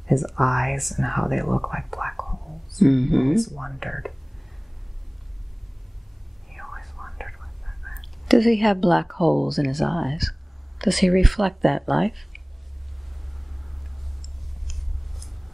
his eyes and how they look like black holes he always wondered he always wondered what that meant Does he have black holes in his eyes? Does he reflect that life?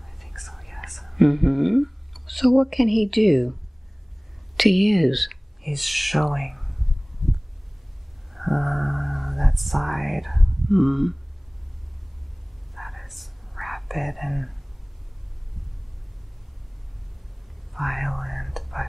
i think so yes Mm-hmm. So what can he do to use? He's showing uh, that side Hmm. that is rapid and violent, but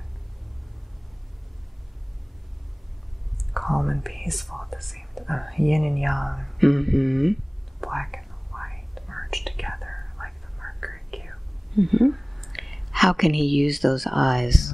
calm and peaceful at the same time. Uh, yin and yang, Mm-hmm. black and the white merge together like the Mercury cube. Mm-hmm. How can he use those eyes?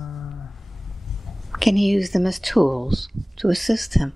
Can he use them as tools to assist him?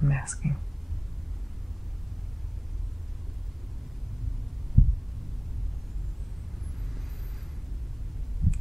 I'm asking.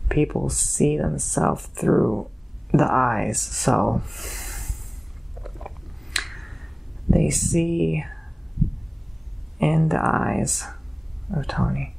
People see themselves through the eyes, so they see in the eyes of Tony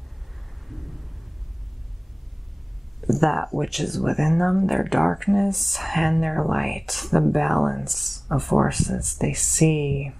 that which is within them, their darkness and their light, the balance of forces. They see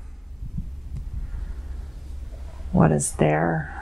what is there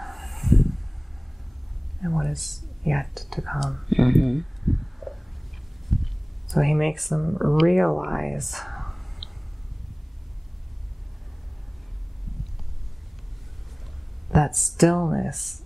and what is yet to come. Mm-hmm. So he makes them realize that stillness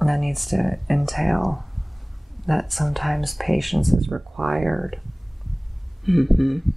that needs to entail that sometimes patience is required. Mm-hmm.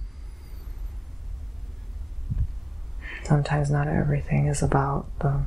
Sometimes not everything is about the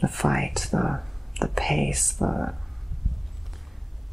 the fight, the the pace, the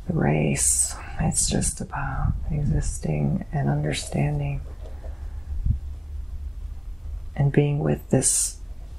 the race. It's just about existing and understanding and being with this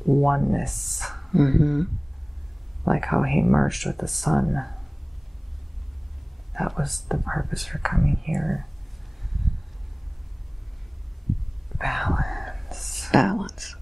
oneness, Mm-hmm. like how he merged with the sun. That was the purpose for coming here. Balance. Balance.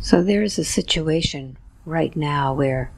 So there is a situation right now where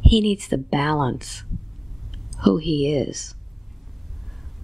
he needs to balance who he is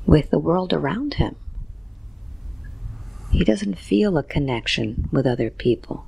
with the world around him. He doesn't feel a connection with other people.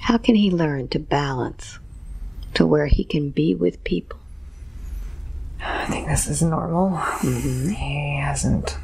How can he learn to balance to where he can be with people? I think this is normal. Mm-hmm. He hasn't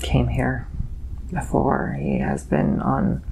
came here before. He has been on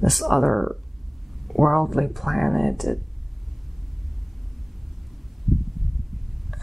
this other worldly planet. It,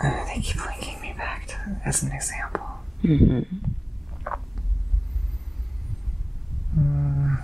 Uh, they keep linking me back to as an example. Mm-hmm. Mm.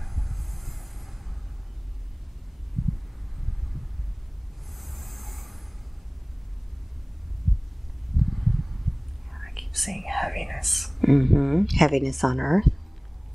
I keep saying heaviness. Mm-hmm. Heaviness on earth?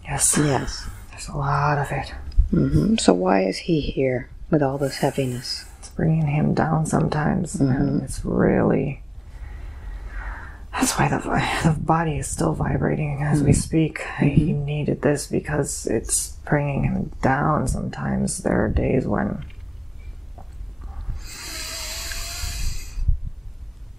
Yes, Yes. there's a lot of it. Mm-hmm. So why is he here with all this heaviness? It's bringing him down sometimes, and it's really. That's why the, the body is still vibrating as we mm-hmm. speak. He mm-hmm. needed this because it's bringing him down. Sometimes there are days when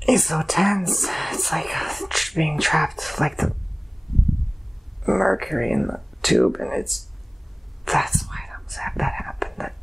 he's so tense. It's like being trapped like the mercury in the tube, and it's that's why that was that happened. That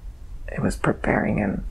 it was preparing him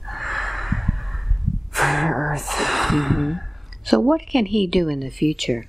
for Earth. Mm-hmm. So what can he do in the future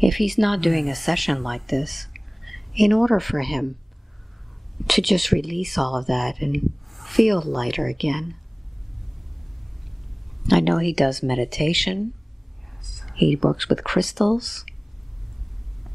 if he's not doing a session like this in order for him to just release all of that and feel lighter again? I know he does meditation. He works with crystals.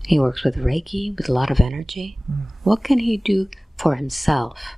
He works with Reiki with a lot of energy. What can he do for himself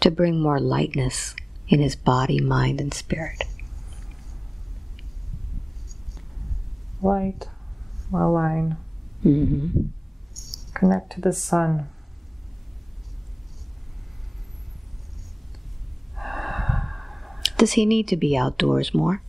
to bring more lightness in his body, mind, and spirit? Light, align, Mm-hmm. connect to the sun. Does he need to be outdoors more?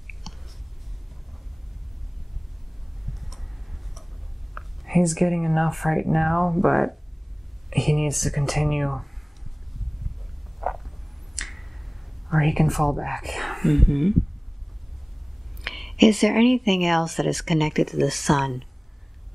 He's getting enough right now, but he needs to continue. Or he can fall back. Mm-hmm. Is there anything else that is connected to the sun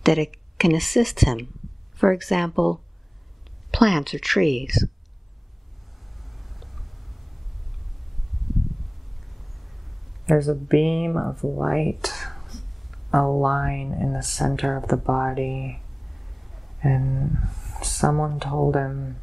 that it can assist him? For example, plants or trees? There's a beam of light, a line in the center of the body, and someone told him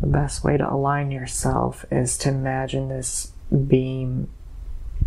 the best way to align yourself is to imagine this beam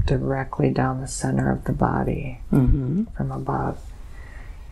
directly down the center of the body Mm-hmm. from above,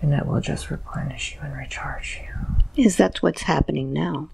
and it will just replenish you and recharge you. Is that what's happening now?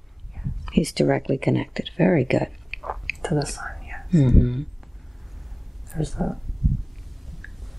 He's directly connected. Very good. To the sun, yes. Mm-hmm. There's a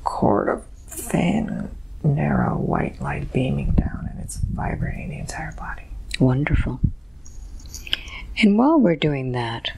cord of thin, narrow white light beaming down, and it's vibrating the entire body. Wonderful. And while we're doing that,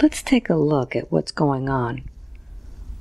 let's take a look at what's going on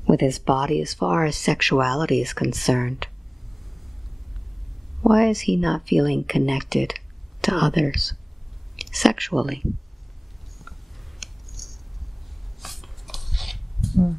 with his body as far as sexuality is concerned. Why is he not feeling connected to others sexually? Hmm.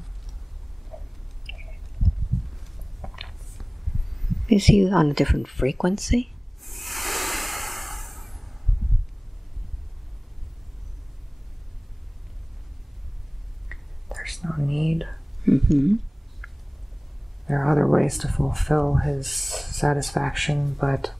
Is he on a different frequency? There's no need. Mm-hmm. There are other ways to fulfill his satisfaction, but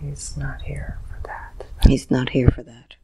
he's not here for that. He's not here for that.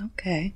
Okay.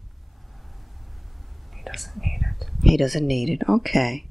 He doesn't need it. He doesn't need it. Okay.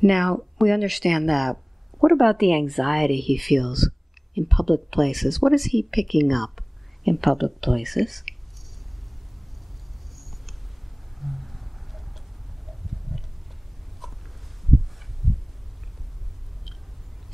Now, we understand that. What about the anxiety he feels in public places? What is he picking up in public places?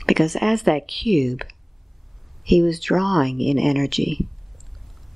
Because as that cube, he was drawing in energy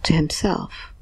to himself.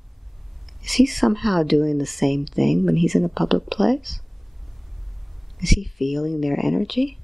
Is he somehow doing the same thing when he's in a public place? Is he feeling their energy?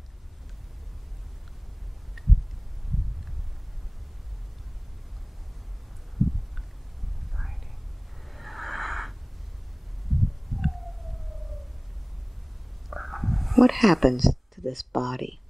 What happens to this body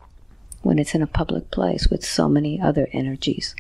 when it's in a public place with so many other energies?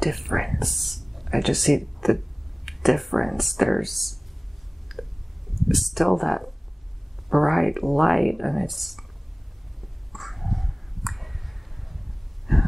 Difference. I just see the difference. There's still that bright light, and it's okay.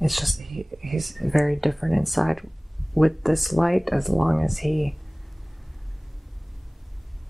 It's just he, he's very different inside with this light as long as he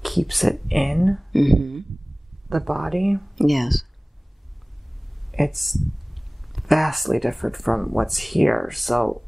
keeps it in Mm-hmm. the body. Yes. It's vastly different from what's here. So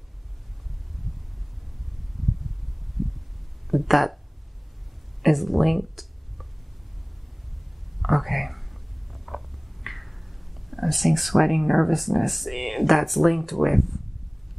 that is linked. Okay. I'm seeing sweating nervousness. That's linked with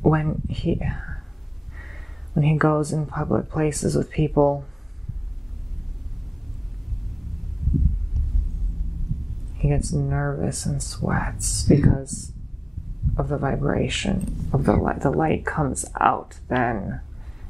when he when he goes in public places with people. He gets nervous and sweats because of the vibration of the light. The light comes out then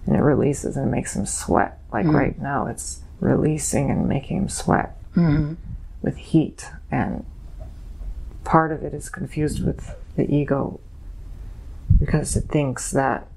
and it releases and makes him sweat. Like right now, it's releasing and making him sweat Mm-hmm. with heat. And part of it is confused with the ego because it thinks that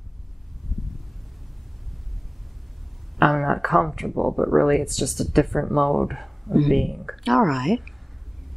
I'm not comfortable, but really it's just a different mode of being. All right.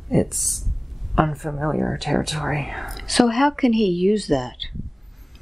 It's unfamiliar territory. So, how can he use that?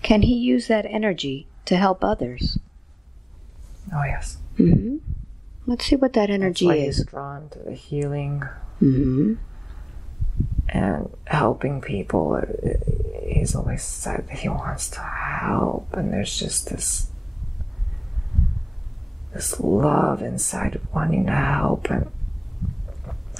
Can he use that energy to help others? Oh, yes. Mm-hmm. Let's see what that energy is. he's drawn to the healing Mm-hmm. and helping people. He's always said that he wants to help, and there's just this this love inside of wanting to help, and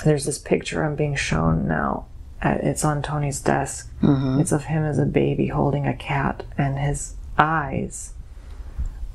there's this picture I'm being shown now. At, it's on Tony's desk. Mm-hmm. It's of him as a baby holding a cat, and his eyes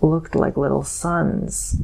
looked like little suns.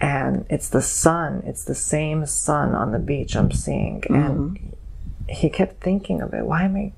And it's the sun, it's the same sun on the beach I'm seeing. And he kept thinking of it. Why am I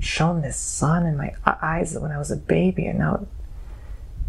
shown this sun in my eyes when I was a baby? And now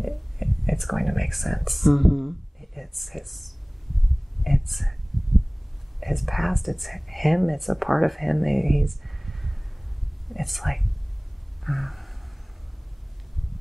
it, it, it's going to make sense. Mm-hmm. It's his, it's his past. It's him. It's a part of him. He's, it's like mm,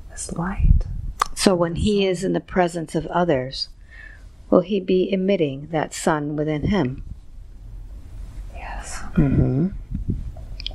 this light. So when he is in the presence of others, will he be emitting that sun within him? Yes. Mm-hmm.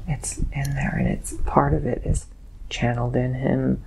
it's in there and it's part of it is channeled in him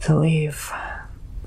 to leave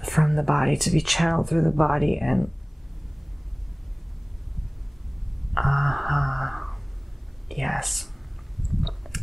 from the body to be channeled through the body and uh-huh. Yes.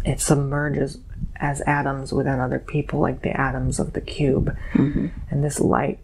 It submerges as atoms within other people like the atoms of the cube. Mm-hmm. And this light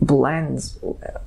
blends uh,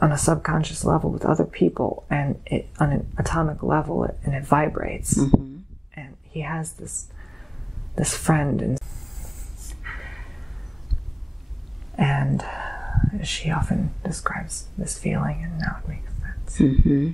on a subconscious level with other people and it on an atomic level it, and it vibrates. Mm-hmm. And he has this this friend and and she often describes this feeling and now it makes Mm-hmm.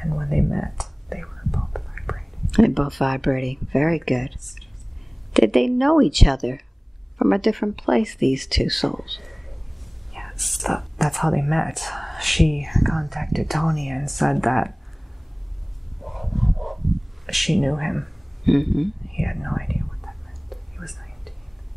and when they met they were both vibrating They're both vibrating. Very good. Did they know each other from a different place, these two souls? yes that, that's how they met she contacted tony and said that she knew him Mm-hmm. he had no idea what that meant he was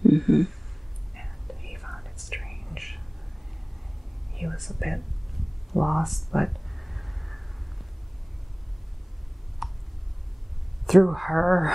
19 Mm-hmm. and he found it strange. He was a bit lost, but through her,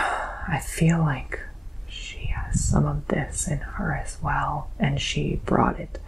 I feel like she has some of this in her as well, and she brought it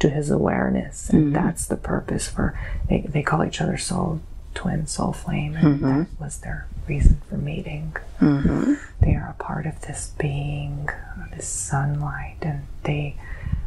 to his awareness, and that's the purpose for. They, they call each other soul twin, soul flame, and that was their reason for meeting Mm-hmm. they are a part of this being, this sunlight, and they,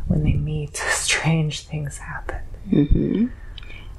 when they meet, strange things happen. Mm-hmm.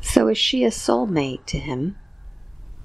So is she a soulmate to him?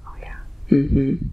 Oh yeah, Mm-hmm.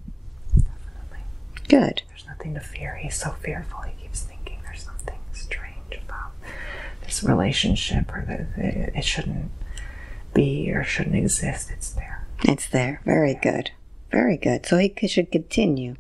Good. there's nothing to fear. He's so fearful. He keeps thinking there's something strange about this relationship, or that it it shouldn't be or shouldn't exist. It's there. It's there. Very good. Very good. So he should continue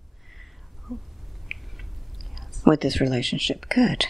with this relationship. Good.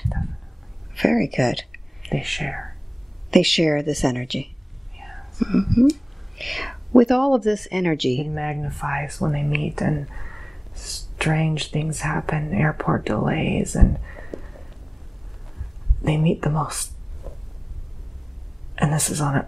Very good. They share. They share this energy. Yes. Mm-hmm. With all of this He energy, magnifies when they meet, and strange things happen. Airport delays, and they meet the most. And this is on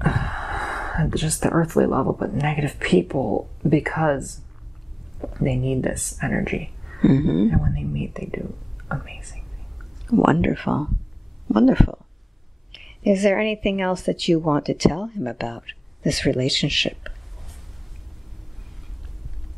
a just the earthly level, but negative people because they need this energy. hmm And when they meet, they do amazing things. wonderful. Wonderful. Is there anything else that you want to tell him about this relationship?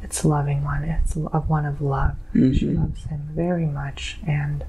It's a loving one. It's a one of love. She loves him very much, and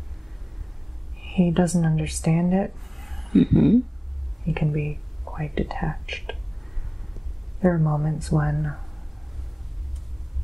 he doesn't understand it. Mm-hmm. He can be quite detached. There are moments when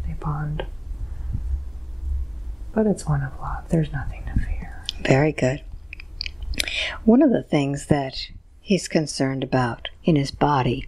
they bond, but it's one of love. There's nothing to fear. Very good. One of the things that he's concerned about in his body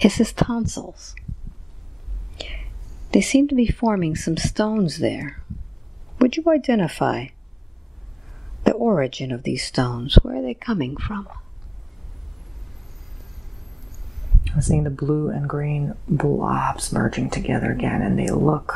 is his tonsils. They seem to be forming some stones there. Would you identify the origin of these stones? Where are they coming from? I'm seeing the blue and green blobs merging together again, and they look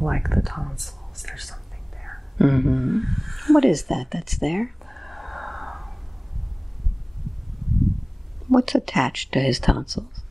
like the tonsils. There's something there. Mm-hmm. What is that that's there? What's attached to his tonsils?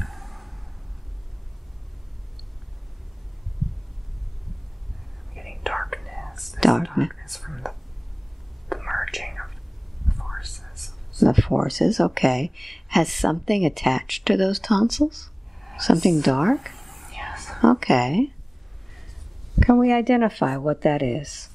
I'm getting darkness. There's Darkness. darkness from the, the merging of the forces. The forces, okay. Has something attached to those tonsils? Something dark? Yes. Okay. Can we identify what that is?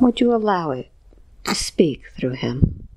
Would you allow it to speak through him?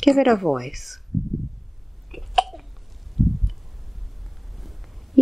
Give it a voice.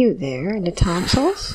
You there in the tonsils?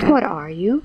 What are you?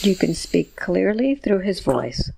You can speak clearly through his voice.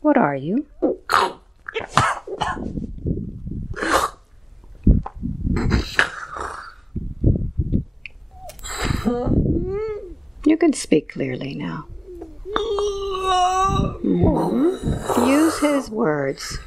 What are you? You can speak clearly now. Mhm. Use his words.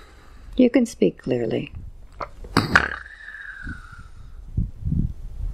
You can speak clearly.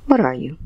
What are you?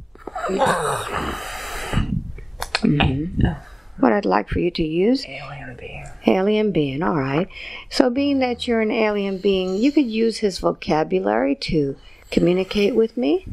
Mhm. What I'd like for you to use Alien being. Alien being, all right. So, being that you're an alien being, you could use his vocabulary to communicate with me.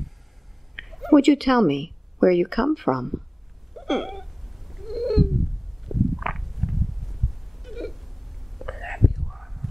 Would you tell me where you come from?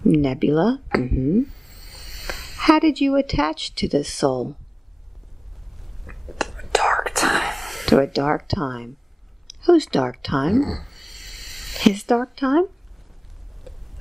Nebula. hmm How did you attach to this soul? Dark time. Through a dark time. Whose dark time? His dark time?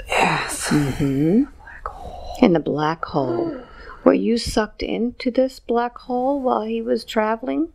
Yes. hmm Black hole. In the black hole. Were you sucked into this black hole while he was traveling?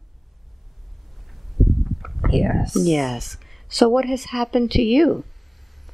Yes. Yes. So what has happened to you?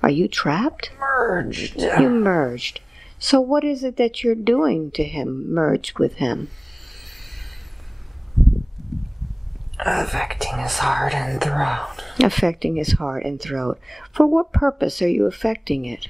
Are you trapped? Merged. You merged. So what is it that you're doing to him, merged with him? Affecting his heart and throat. Affecting his heart and throat. For what purpose are you affecting it?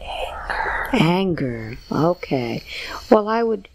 Anger. Anger. Okay. Well, I would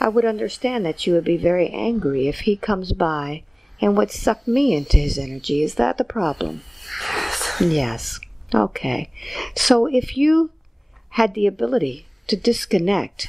I would understand that you would be very angry if he comes by and would suck me into his energy. Is that the problem? Yes. Yes. Okay. So if you had the ability to disconnect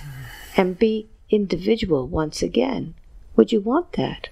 and be individual once again, would you want that?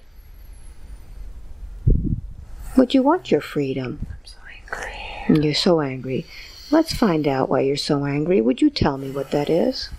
Would you want your freedom? I'm so angry. You're so angry. Let's find out why you're so angry. Would you tell me what that is?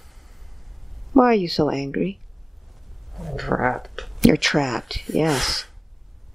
Why are you so angry? I'm trapped. You're trapped. Yes.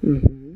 Mm-hmm.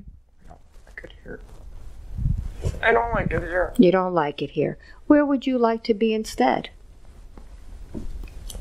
I could hear. I don't like it here. You don't like it here. Where would you like to be instead?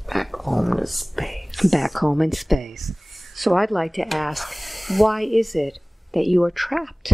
Back home to space. Back home in space. So I'd like to ask, why is it that you are trapped?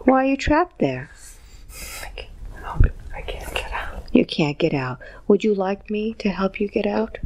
Why are you trapped there? I can't help it. I can't get out. You can't get out. Would you like me to help you get out?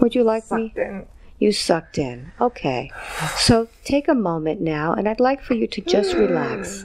Would you like me? In. You sucked in. Okay. So take a moment now, and I'd like for you to just relax.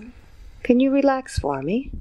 Can you relax for me?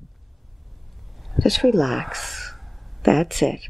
Just relax. That's it.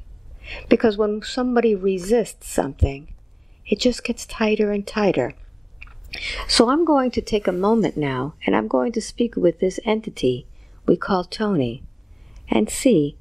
Because when somebody resists something, it just gets tighter and tighter. So I'm going to take a moment now, and I'm going to speak with this entity we call Tony and see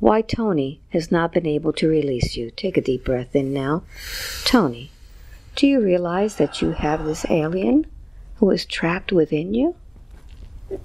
why Tony has not been able to release you. Take a deep breath in now. Tony, do you realize that you have this alien who is trapped within you?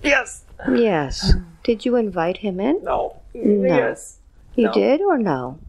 Yes. Yes. Did you invite him in? No. No. Yes. You No. did or no?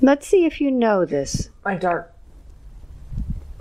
Let's see if you know this. My dark.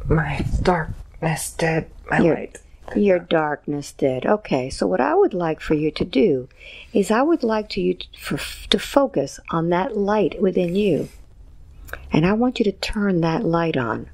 My darkness dead. My Your- light. Your darkness did. Okay, so what I would like for you to do is I would like to you to, for, to focus on that light within you. And I want you to turn that light on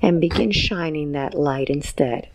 and begin shining that light instead.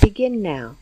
Begin now.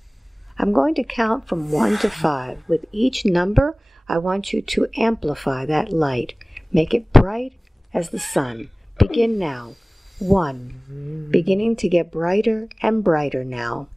I'm going to count from 1 to 5. With each number, I want you to amplify that light. Make it bright as the sun. Begin now. 1. Beginning to get brighter and brighter now.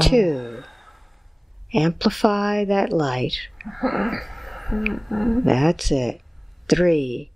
Two, amplify that light. That's it. Three,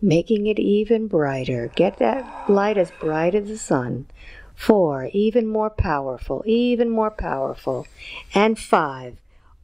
making it even brighter. Get that light as bright as the sun. Four, even more powerful, even more powerful. And five,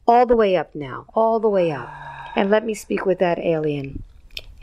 all the way up now, all the way up. And let me speak with that alien.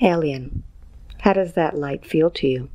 Alien, how does that light feel to you?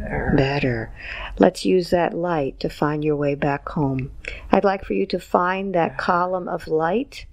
There. Better. Let's use that light to find your way back home. I'd like for you to find that column of light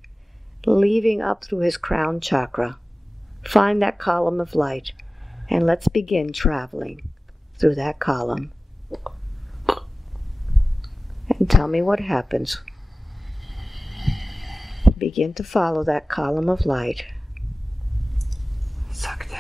leaving up through his crown chakra. Find that column of light, and let's begin traveling through that column. And tell me what happens. Begin to follow that column of light. Sucked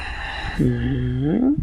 in. hmm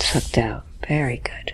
Sucked out. Very good.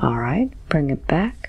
All right, bring it back.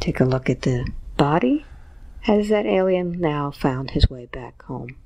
Take a look at the body. Has that alien now found his way back home?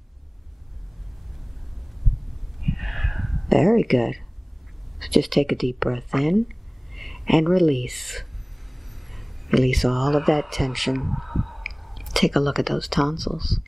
Very good. So just take a deep breath in and release. Release all of that tension. Take a look at those tonsils.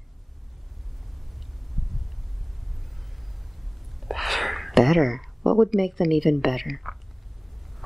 Better. What would make them even better?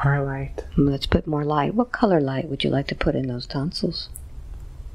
More light. Let's put more light. What color light would you like to put in those tonsils?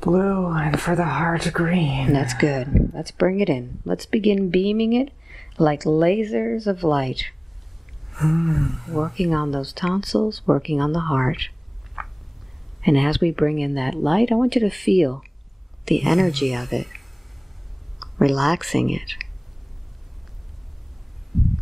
Blue, and for the heart, green. That's good. Let's bring it in. Let's begin beaming it like lasers of light. Hmm. Working on those tonsils, working on the heart. And as we bring in that light, I want you to feel the energy of it, relaxing it,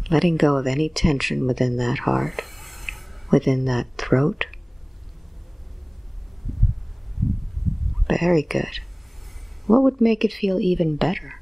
letting go of any tension within that heart, within that throat. Very good. What would make it feel even better?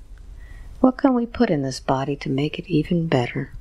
What can we put in this body to make it even better?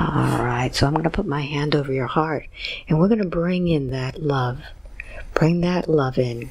All right, so I'm going to put my hand over your heart and we're going to bring in that love. Bring that love in.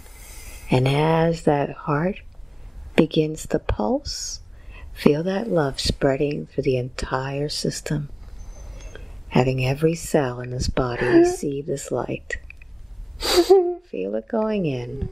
And as that heart begins to pulse, feel that love spreading through the entire system, having every cell in this body receive this light. Feel it going in.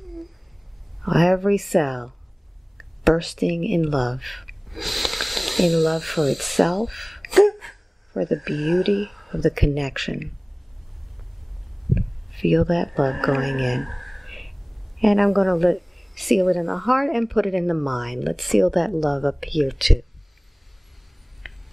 Every cell bursting in love. In love for itself, for the beauty of the connection. Feel that love going in. And I'm going to let, seal it in the heart and put it in the mind. Let's seal that love up here too.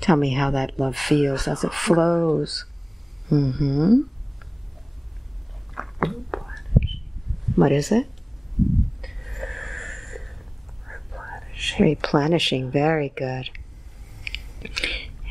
Tell me how that love feels as it flows. Mm-hmm. What is it? Replenishing, Replenishing. very good.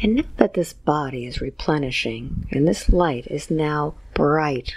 And now that this body is replenishing and this light is now bright,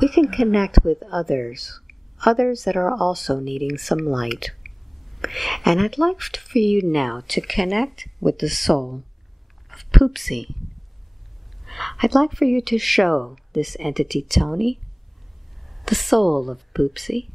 we can connect with others, others that are also needing some light. And I'd like for you now to connect with the soul Poopsie. I'd like for you to show this entity, Tony, the soul of Poopsie.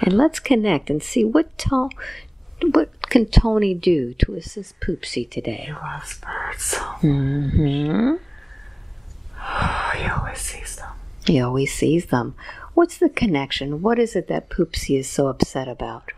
And let's connect and see what to- what can Tony do to assist Poopsie today. He loves birds. Mm-hmm. He always sees them. He always sees them. What's the connection? What is it that Poopsie is so upset about?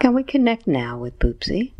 Can we connect now with Poopsie?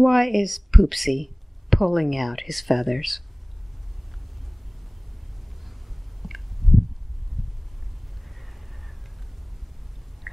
Why is Poopsie pulling out his feathers?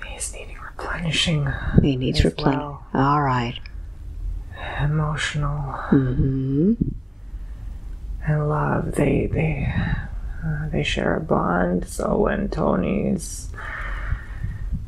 He's needing replenishing. He needs replenishing. well. All right. Emotional Mm-hmm. and love. They they uh, they share a bond. So when Tony's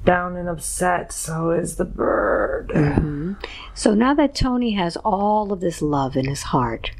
down and upset, so is the bird. Mm-hmm. So now that Tony has all of this love in his heart,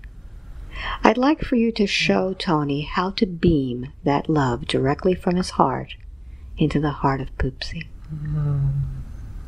I'd like for you to show Tony how to beam that love directly from his heart into the heart of Poopsie.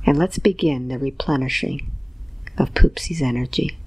And let's begin the replenishing of Poopsie's energy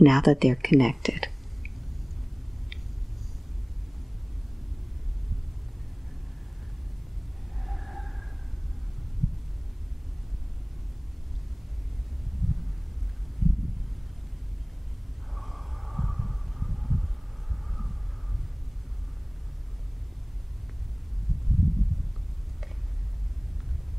now that they're connected.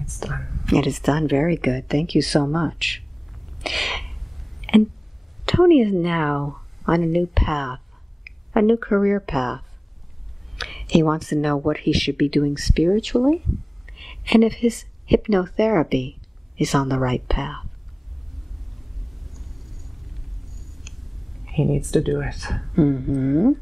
It's done. It is done very good. Thank you so much. And Tony is now on a new path, a new career path. He wants to know what he should be doing spiritually and if his hypnotherapy is on the right path. He needs to do it. Mm-hmm.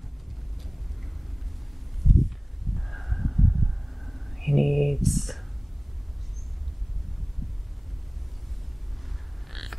He needs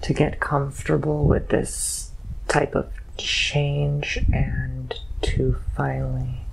to get comfortable with this type of change and to finally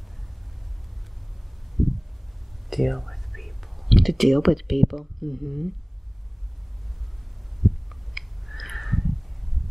deal with people. To deal with people. Mm-hmm.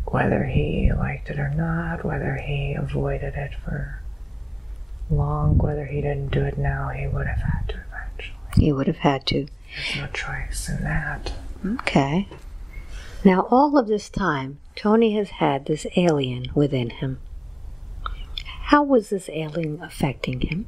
Whether he liked it or not, whether he avoided it for long, whether he didn't do it now, he would have had to eventually. He would have had to. There's no choice in that. Okay. Now, all of this time, Tony has had this alien within him. How was this alien affecting him?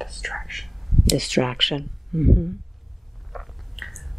Distraction. Distraction. Mm-hmm.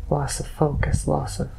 Loss of focus, loss of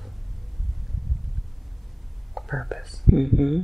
purpose. Mm-hmm.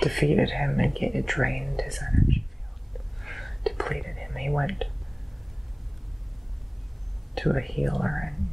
Defeated him and it drained his energy field. Depleted him. He went to a healer and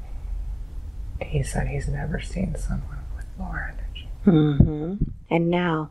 he said he's never seen someone with more energy. Mm-hmm. And now,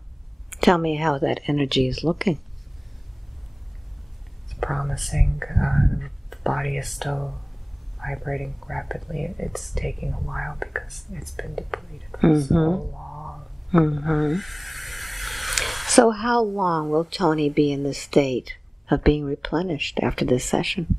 tell me how that energy is looking. It's promising. Uh, the body is still vibrating rapidly. It's taking a while because it's been depleted for so Mhm. long. Mm-hmm. So, how long will Tony be in this state of being replenished after this session?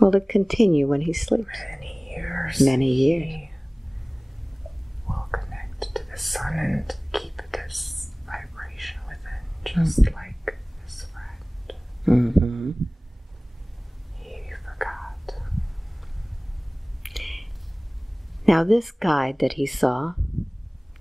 Will it continue when he sleeps? Many years. Many years. Will connect to the sun and keep this vibration within, just like his friend. Mm-hmm. He forgot. Now, this guide that he saw,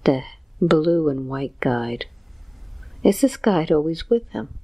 the blue and white guide, is this guide always with him?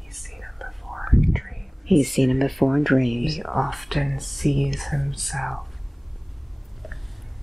He's seen him before. He's seen him before in dreams. He often sees himself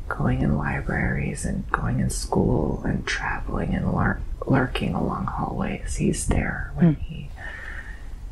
going in libraries and going in school and traveling and lur- lurking along hallways. He's there when he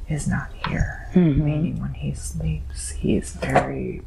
is not here, Mhm. meaning when he sleeps. He's very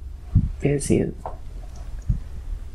busy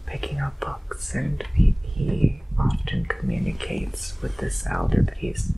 picking up books and he, he often communicates with this elder, but he's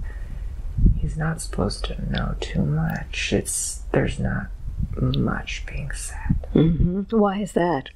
he's not supposed to know too much. It's there's not much being said. hmm Why is that?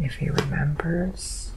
If he remembers,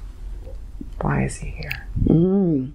why is he here? Mm.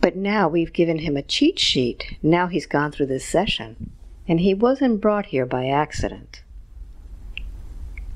But now we've given him a cheat sheet. Now he's gone through this session. And he wasn't brought here by accident.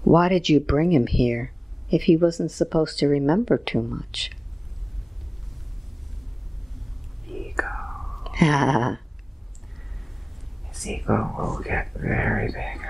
Why did you bring him here if he wasn't supposed to remember too much? Ego. Ah, His ego will get very big.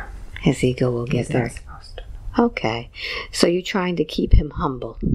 his ego will get He's there. supposed to know. Okay, so you're trying to keep him humble. He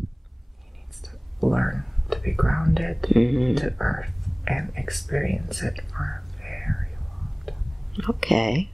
needs to learn to be grounded Mhm. to earth and experience it for a very long time. Okay.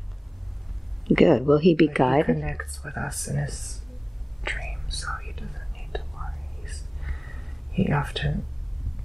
Good. Will he be But He guided? connects with us in his dreams, so he doesn't need to worry. He's, he often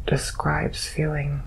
describes feeling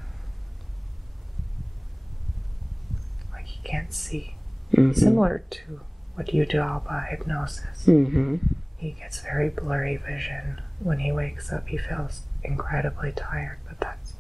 like he can't see, Mhm. similar to what you do all by hypnosis. Mhm. He gets very blurry vision. When he wakes up, he feels incredibly tired, but that's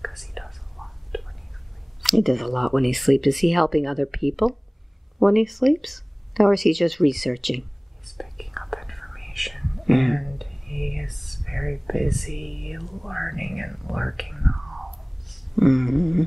because he does a lot when he sleeps. He does a lot when he sleeps. Is he helping other people when he sleeps? Or is he just researching? He's picking up information Mm. and he is very busy learning and lurking the halls. Mm-hmm.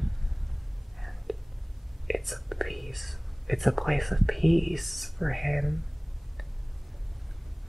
It's a peace. It's a place of peace for him.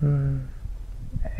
Mm.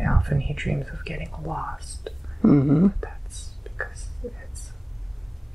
Often he dreams of getting lost. Mm-hmm. But that's because it's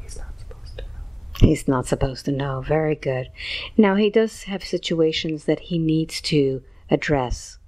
he's not supposed to know. He's not supposed to know. Very good. Now, he does have situations that he needs to address.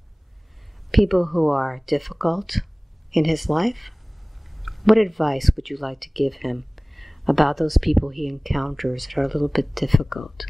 People who are difficult in his life. What advice would you like to give him about those people he encounters that are a little bit difficult.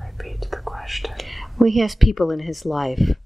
Repeat the question. Well, he has people in his life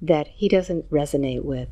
that he doesn't resonate with.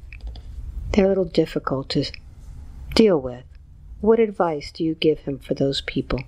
They're a little difficult to deal with. What advice do you give him for those people?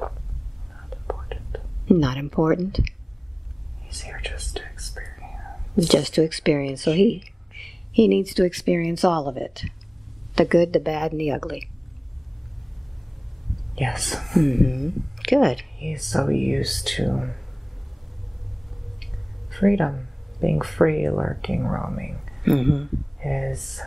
Not important. Not important. He's here just to experience. Just to experience. So he he needs to experience all of it. The good, the bad, and the ugly. Yes. Mm-hmm. Good. He's so used to freedom, being free, lurking, roaming. Mm-hmm. His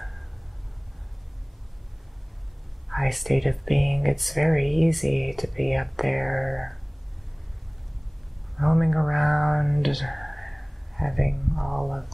high state of being, it's very easy to be up there roaming around, having all of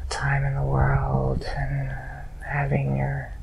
the time in the world and having your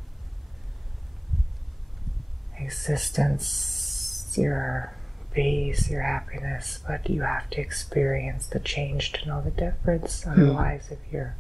existence, your peace, your happiness, but you have to experience the change to know the difference. Otherwise, if you're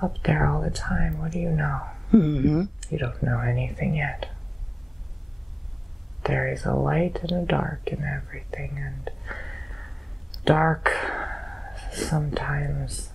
up there all the time, what do you know? Mm-hmm. You don't know anything yet. There is a light and a dark in everything, and dark sometimes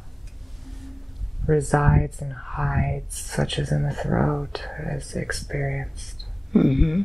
resides and hides, such as in the throat, as experienced. Mm-hmm.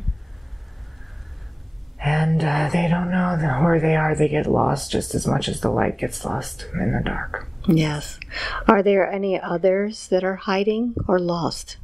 And uh, they don't know where they are. They get lost just as much as the light gets lost in the dark. Yes. Are there any others that are hiding or lost?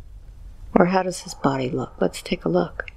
Or how does his body look? Let's take a look.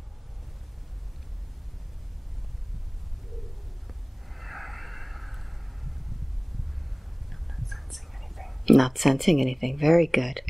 Not sensing anything. Not sensing anything. Very good.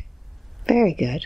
Very good.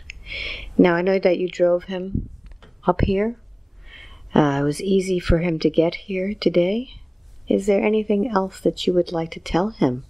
Now I know that you drove him up here. Uh, it was easy for him to get here today. Is there anything else that you would like to tell him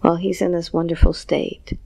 while he's in this wonderful state?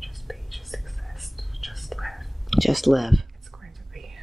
Just be, just exist, just live. Just live. It's going to be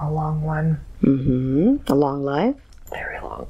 a long one, Mm-hmm. A long life. very long.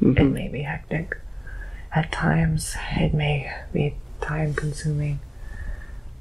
Mhm. It may be hectic. At times, it may be time consuming.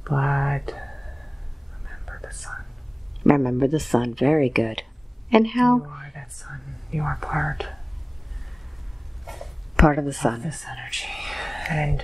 But remember the sun. Remember the sun. Very good. And You how are that sun. You are part part of the of sun. this energy. And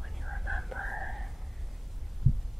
when you remember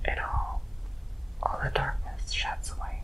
it all, all the darkness shuts away.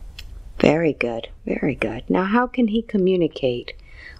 Very good. Very good. Now, how can he communicate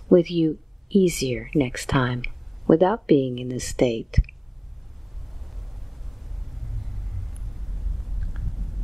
with you easier next time without being in this state?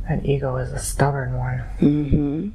That ego is a stubborn one. Mm-hmm.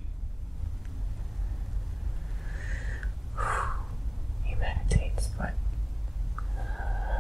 He meditates, but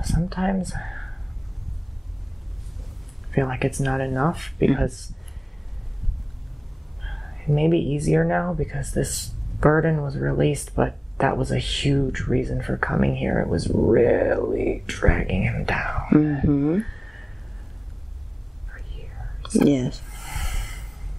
sometimes I feel like it's not enough because it may be easier now because this burden was released, but that was a huge reason for coming here. It was really dragging him down Mm-hmm. for years. Yes.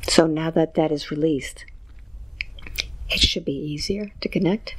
So now that that is released, it should be easier to connect.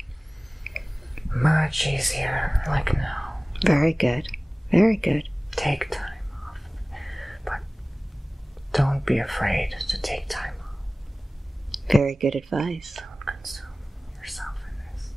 Much easier, like now. Very good. Very good. Take time off. But don't be afraid to take time off. Very good advice. Don't consume yourself in this.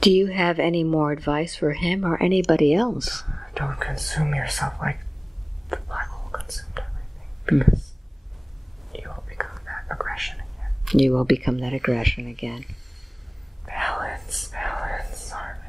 Do you have any more advice for him or anybody else? Don't consume yourself like the black hole consumed everything. Because you will become that aggression again. You will become that aggression again. Balance, balance, harmony,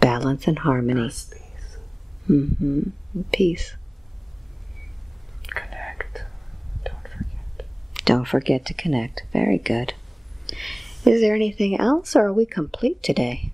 Balance and harmony. peace, peace. Mm-hmm. Peace. Connect. Don't forget. Don't forget to connect. Very good. Is there anything else, or are we complete today?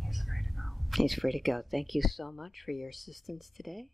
He's free to go. He's free to go. Thank you so much for your assistance today.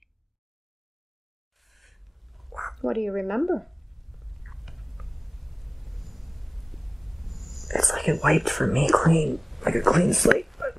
What do you remember? It's like it wiped for me clean, like a clean slate. But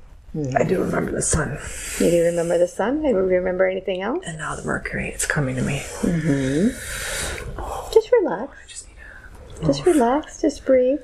I do remember the sun. You do remember the sun? Do you remember anything else? And now the mercury, it's coming to me. Mm-hmm. Just relax. I just need Just relax. Just breathe.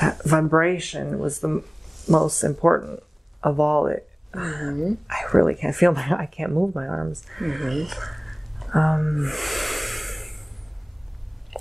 that vibration was the m- most important of all. It, mm-hmm. I really can't feel my, I can't move my arms. Mm-hmm. Um,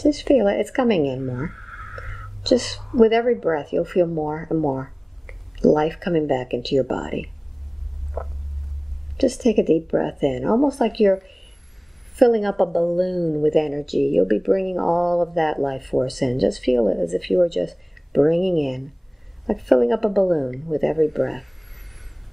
Just feel it. It's coming in more. Just with every breath, you'll feel more and more life coming back into your body. Just take a deep breath in, almost like you're filling up a balloon with energy. You'll be bringing all of that life force in. Just feel it as if you were just bringing in, like filling up a balloon with every breath.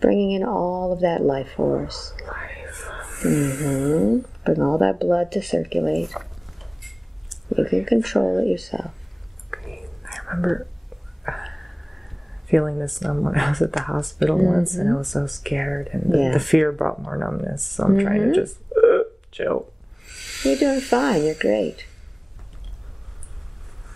Bringing in all of that life force. Life. hmm Bring all that blood to circulate. You can control it yourself. Remember feeling this numb when I was at the hospital once, and I was so scared, and the, Yeah. the fear brought more numbness. So I'm trying to just uh, chill. You're doing fine. You're great.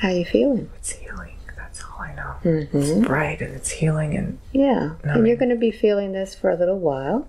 How you feeling? It's healing. That's all I know. Mm-hmm. It's bright and it's healing, and Yeah, and you're going to be feeling this for a little while,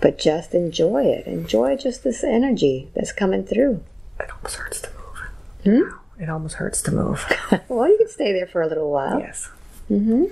but just enjoy it. Enjoy just this energy that's coming through. it almost hurts to move. Hmm? It almost hurts to move. well, you can stay there for a little while. yes. Mm-hmm.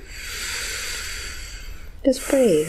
Just breathe.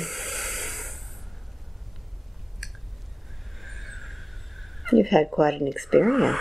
You've had quite an experience.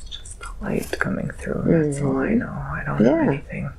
It's just the light coming through. That's all I know. I don't know Mm-hmm. Anything.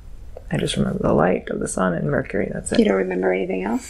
I just remember the light of the sun and Mercury. That's it. You don't remember anything else?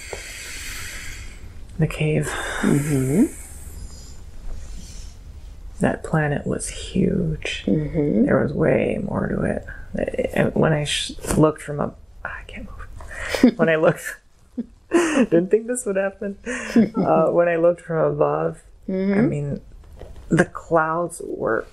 The cave. Mm-hmm. That planet was huge. Mm-hmm. There was way more to it. And When I sh- looked from up, I can't move. when I looked, didn't think this would happen. Uh, when I looked from above, I mean, the clouds were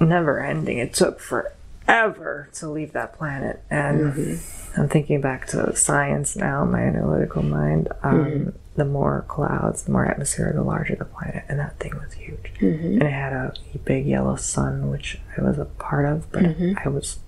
never ending. It took forever to leave that planet. And I'm thinking back to science now, my analytical mind. Um, The more clouds, the more atmosphere, the larger the planet. And that thing was huge. Mm-hmm. And it had a big yellow sun, which I was a part of, but mm-hmm. I was,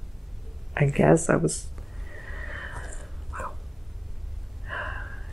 I guess I was. Wow.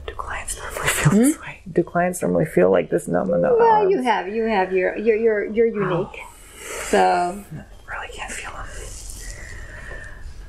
Do clients normally feel this hmm? way? Do clients normally feel like this numb in the Well, arms? you have you have your you're you're you're oh. unique. So really can't feel them.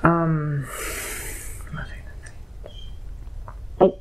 Um. let's see, let's see. Oh.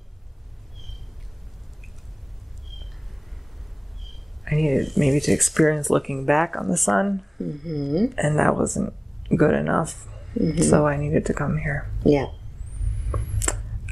I needed maybe to experience looking back on the sun, mhm. and that wasn't good enough. Mm-hmm. So I needed to come here. yeah.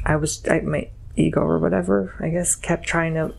I was, I, my ego or whatever, I guess, kept trying to,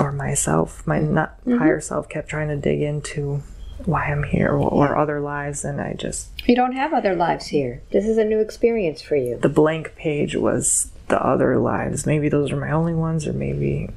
or myself, my mm-hmm. not mm-hmm. higher self, kept trying to dig into why I'm here or, or other lives, and I just You don't have other lives here. This is a new experience for you. the blank page was the other lives. Maybe those are my only ones, or maybe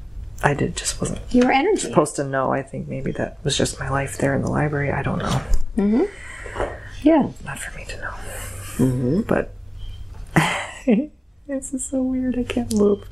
I did just wasn't Your energy. supposed to know. I think maybe that was just my life there in the library. I don't know. Mm-hmm. Yeah. Not for me to know. But this is so weird. I can't move.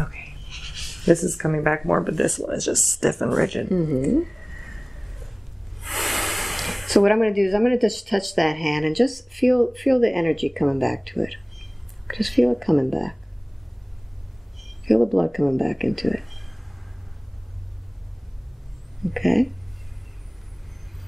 Okay. This is coming back more, but this one is just stiff and rigid. So what I'm going to do is I'm going to just touch that hand and just feel feel the energy coming back to it. Just feel it coming back. Feel the blood coming back into it. Okay.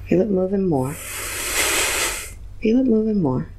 Feel it moving more. Feel it moving more.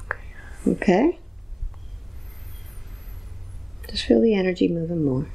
Okay. Okay? Just feel the energy moving more.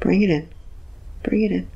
Bring it in. Bring it in.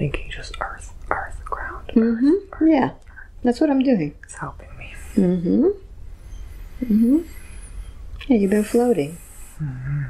Thinking just earth, earth, ground. Mm-hmm. Yeah. That's what I'm doing. It's helping me. Mm-hmm. Mm-hmm. Yeah, you've been floating. I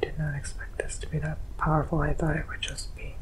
did not expect this to be that powerful. I thought it would just be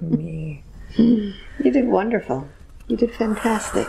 me. You did wonderful. You did fantastic.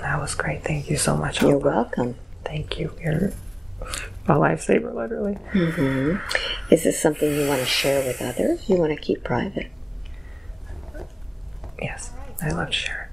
That was great. Thank you so much. You're Hope. welcome. Thank you. You're a lifesaver, literally. Mm-hmm. Is this something you want to share with others? You want to keep private? Yes, I love to share.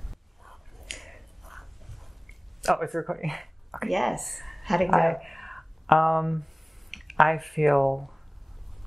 Oh, it's recording. Yes. How'd it I, um, I feel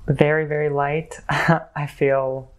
very, very light. I feel.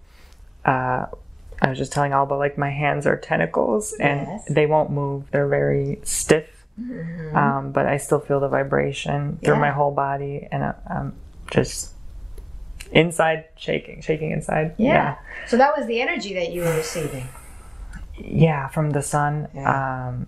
Uh, I was just telling Alba like my hands are tentacles and Yes. they won't move. They're very stiff um, but I still feel the vibration through Yeah. my whole body, and I, I'm just inside shaking, shaking inside. Yeah. So that was the energy that you were receiving. yeah, from the sun. Yeah. Um,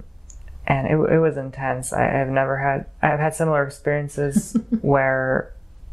and it, it was intense. I have never had, I've had similar experiences where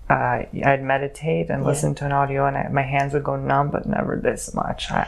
uh, I'd meditate and Yeah. listen to an audio and I, my hands would go numb, but never this much. I-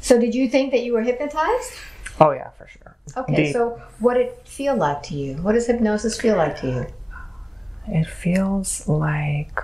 So did you think that you were hypnotized? oh, yeah, for sure. Okay. So what did it feel like to you? What does hypnosis feel like to you? It feels like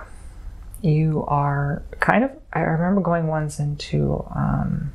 you are kind of. I remember going once into um,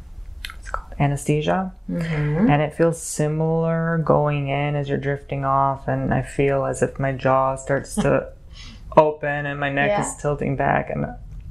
what's called anesthesia, Mm-hmm. and it feels similar going in as you're drifting off, and I feel as if my jaw starts to open and my neck Yeah. is tilting back, and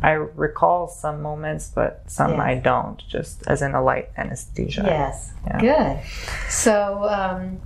I recall some moments, but some Yeah. I don't. Just as in a light anesthesia. Yes. Yeah. Good. So um,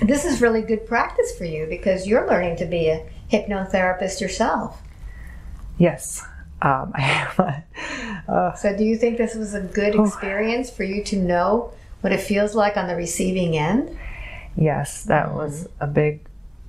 this is really good practice for you because you're learning to be a hypnotherapist yourself. Yes. Um, I am. uh, So do you think this was a good Oh. experience for you to know what it feels like on the receiving end? Yes, that Mm-hmm. was a big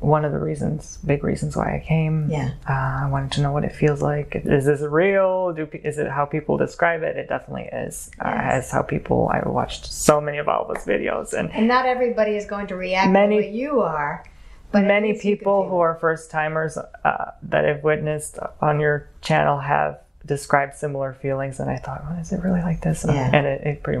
one of the reasons, big reasons why I came. Yeah. Uh, I wanted to know what it feels like. Is this real? Do is it how people describe it? It definitely is. Uh, as how people. I watched so many of Alba's videos, and And not everybody is going to react Many- the way you are. But many least you can people who are first timers uh, that I've witnessed on your channel have described similar feelings, and I thought, well, is it really like this? Yeah. And it, it pretty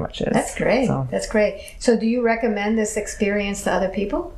much is. That's great. So, That's great. So do you recommend this experience to other people?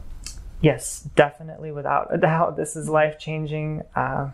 Yes, definitely, without a doubt, this is life changing. Uh,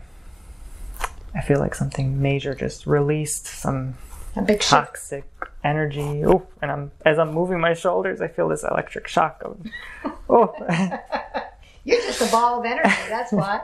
I feel like something major just released some A big shift. toxic energy. Oh, and I'm as I'm moving my shoulders, I feel this electric shock of oh. You're just a ball of energy. That's why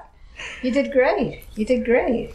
You did great. You did great.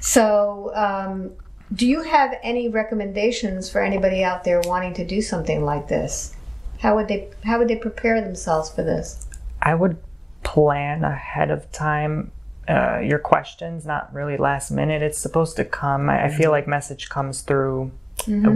So, um, do you have any recommendations for anybody out there wanting to do something like this? How would they How would they prepare themselves for this? I would plan ahead of time uh, your questions, not really last minute. It's supposed to come. I, I feel like message comes through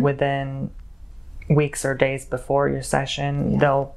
within weeks or days before your session. They'll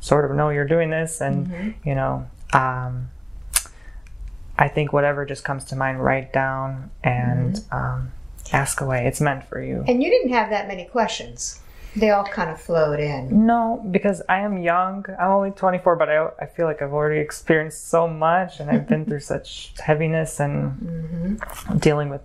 sort of know you're doing this, and you know. Um, I think whatever just comes to mind, write down and um, ask away. It's meant for you. And you didn't have that many questions. They all kind of flowed in. No, because I am young. I'm only 24, but I, I feel like I've already experienced so much and I've been through such heaviness and dealing with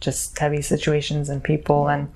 just heavy situations and people. And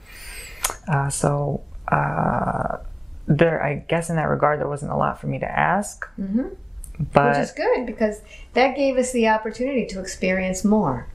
uh, so, uh, there, I guess in that regard, there wasn't a lot for me to ask. Mhm. But Which is good because that gave us the opportunity to experience more.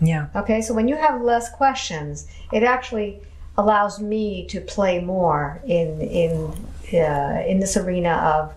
yeah, Okay, so when you have less questions, it actually allows me to play more in in uh, in this arena of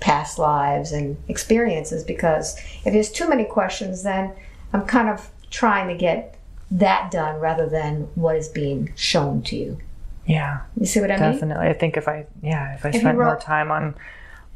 past lives and experiences. Because if there's too many questions, then I'm kind of trying to get that done rather than what is being shown to you. yeah, You see what I mean? definitely. I think if I, yeah, if I you spent more time on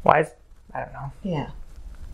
why is, I don't know, Yeah.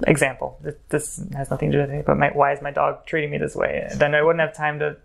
example. This has nothing to do with it, but my, why is my dog treating me this way? Then I wouldn't have time to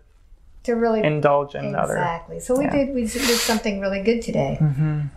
To really indulge in other. Exactly. So we yeah. Mm-hmm. did we did something really good today.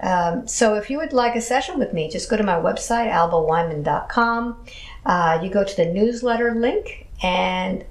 Um, so if you would like a session with me, just go to my website albaweinman.com. Uh, you go to the newsletter link and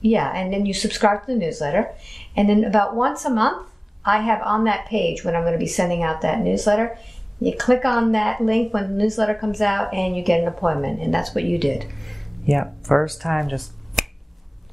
yeah, and then you subscribe to the newsletter. And then about once a month, I have on that page when I'm going to be sending out that newsletter. You click on that link when the newsletter comes out, and you get an appointment. And that's what you did. Yeah, first time, just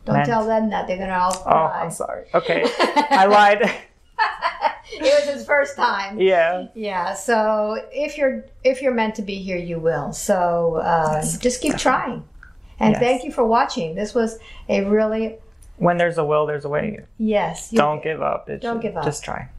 Don't Meant- tell them that; they're going to all cry. oh. I'm sorry. Okay, I lied. it was his first time. yeah, Yeah, so if you're if you're meant to be here, you will. So uh, just keep trying. And Yes. thank you for watching. This was a really when there's a will, there's a way. yes. you- Don't give up. It Don't should- give up. Just try.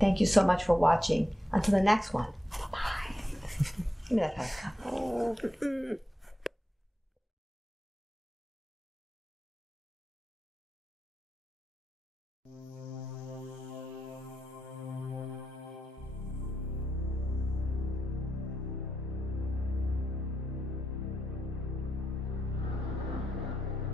Thank you so much for watching. Until the next one. Bye. Give me that hug.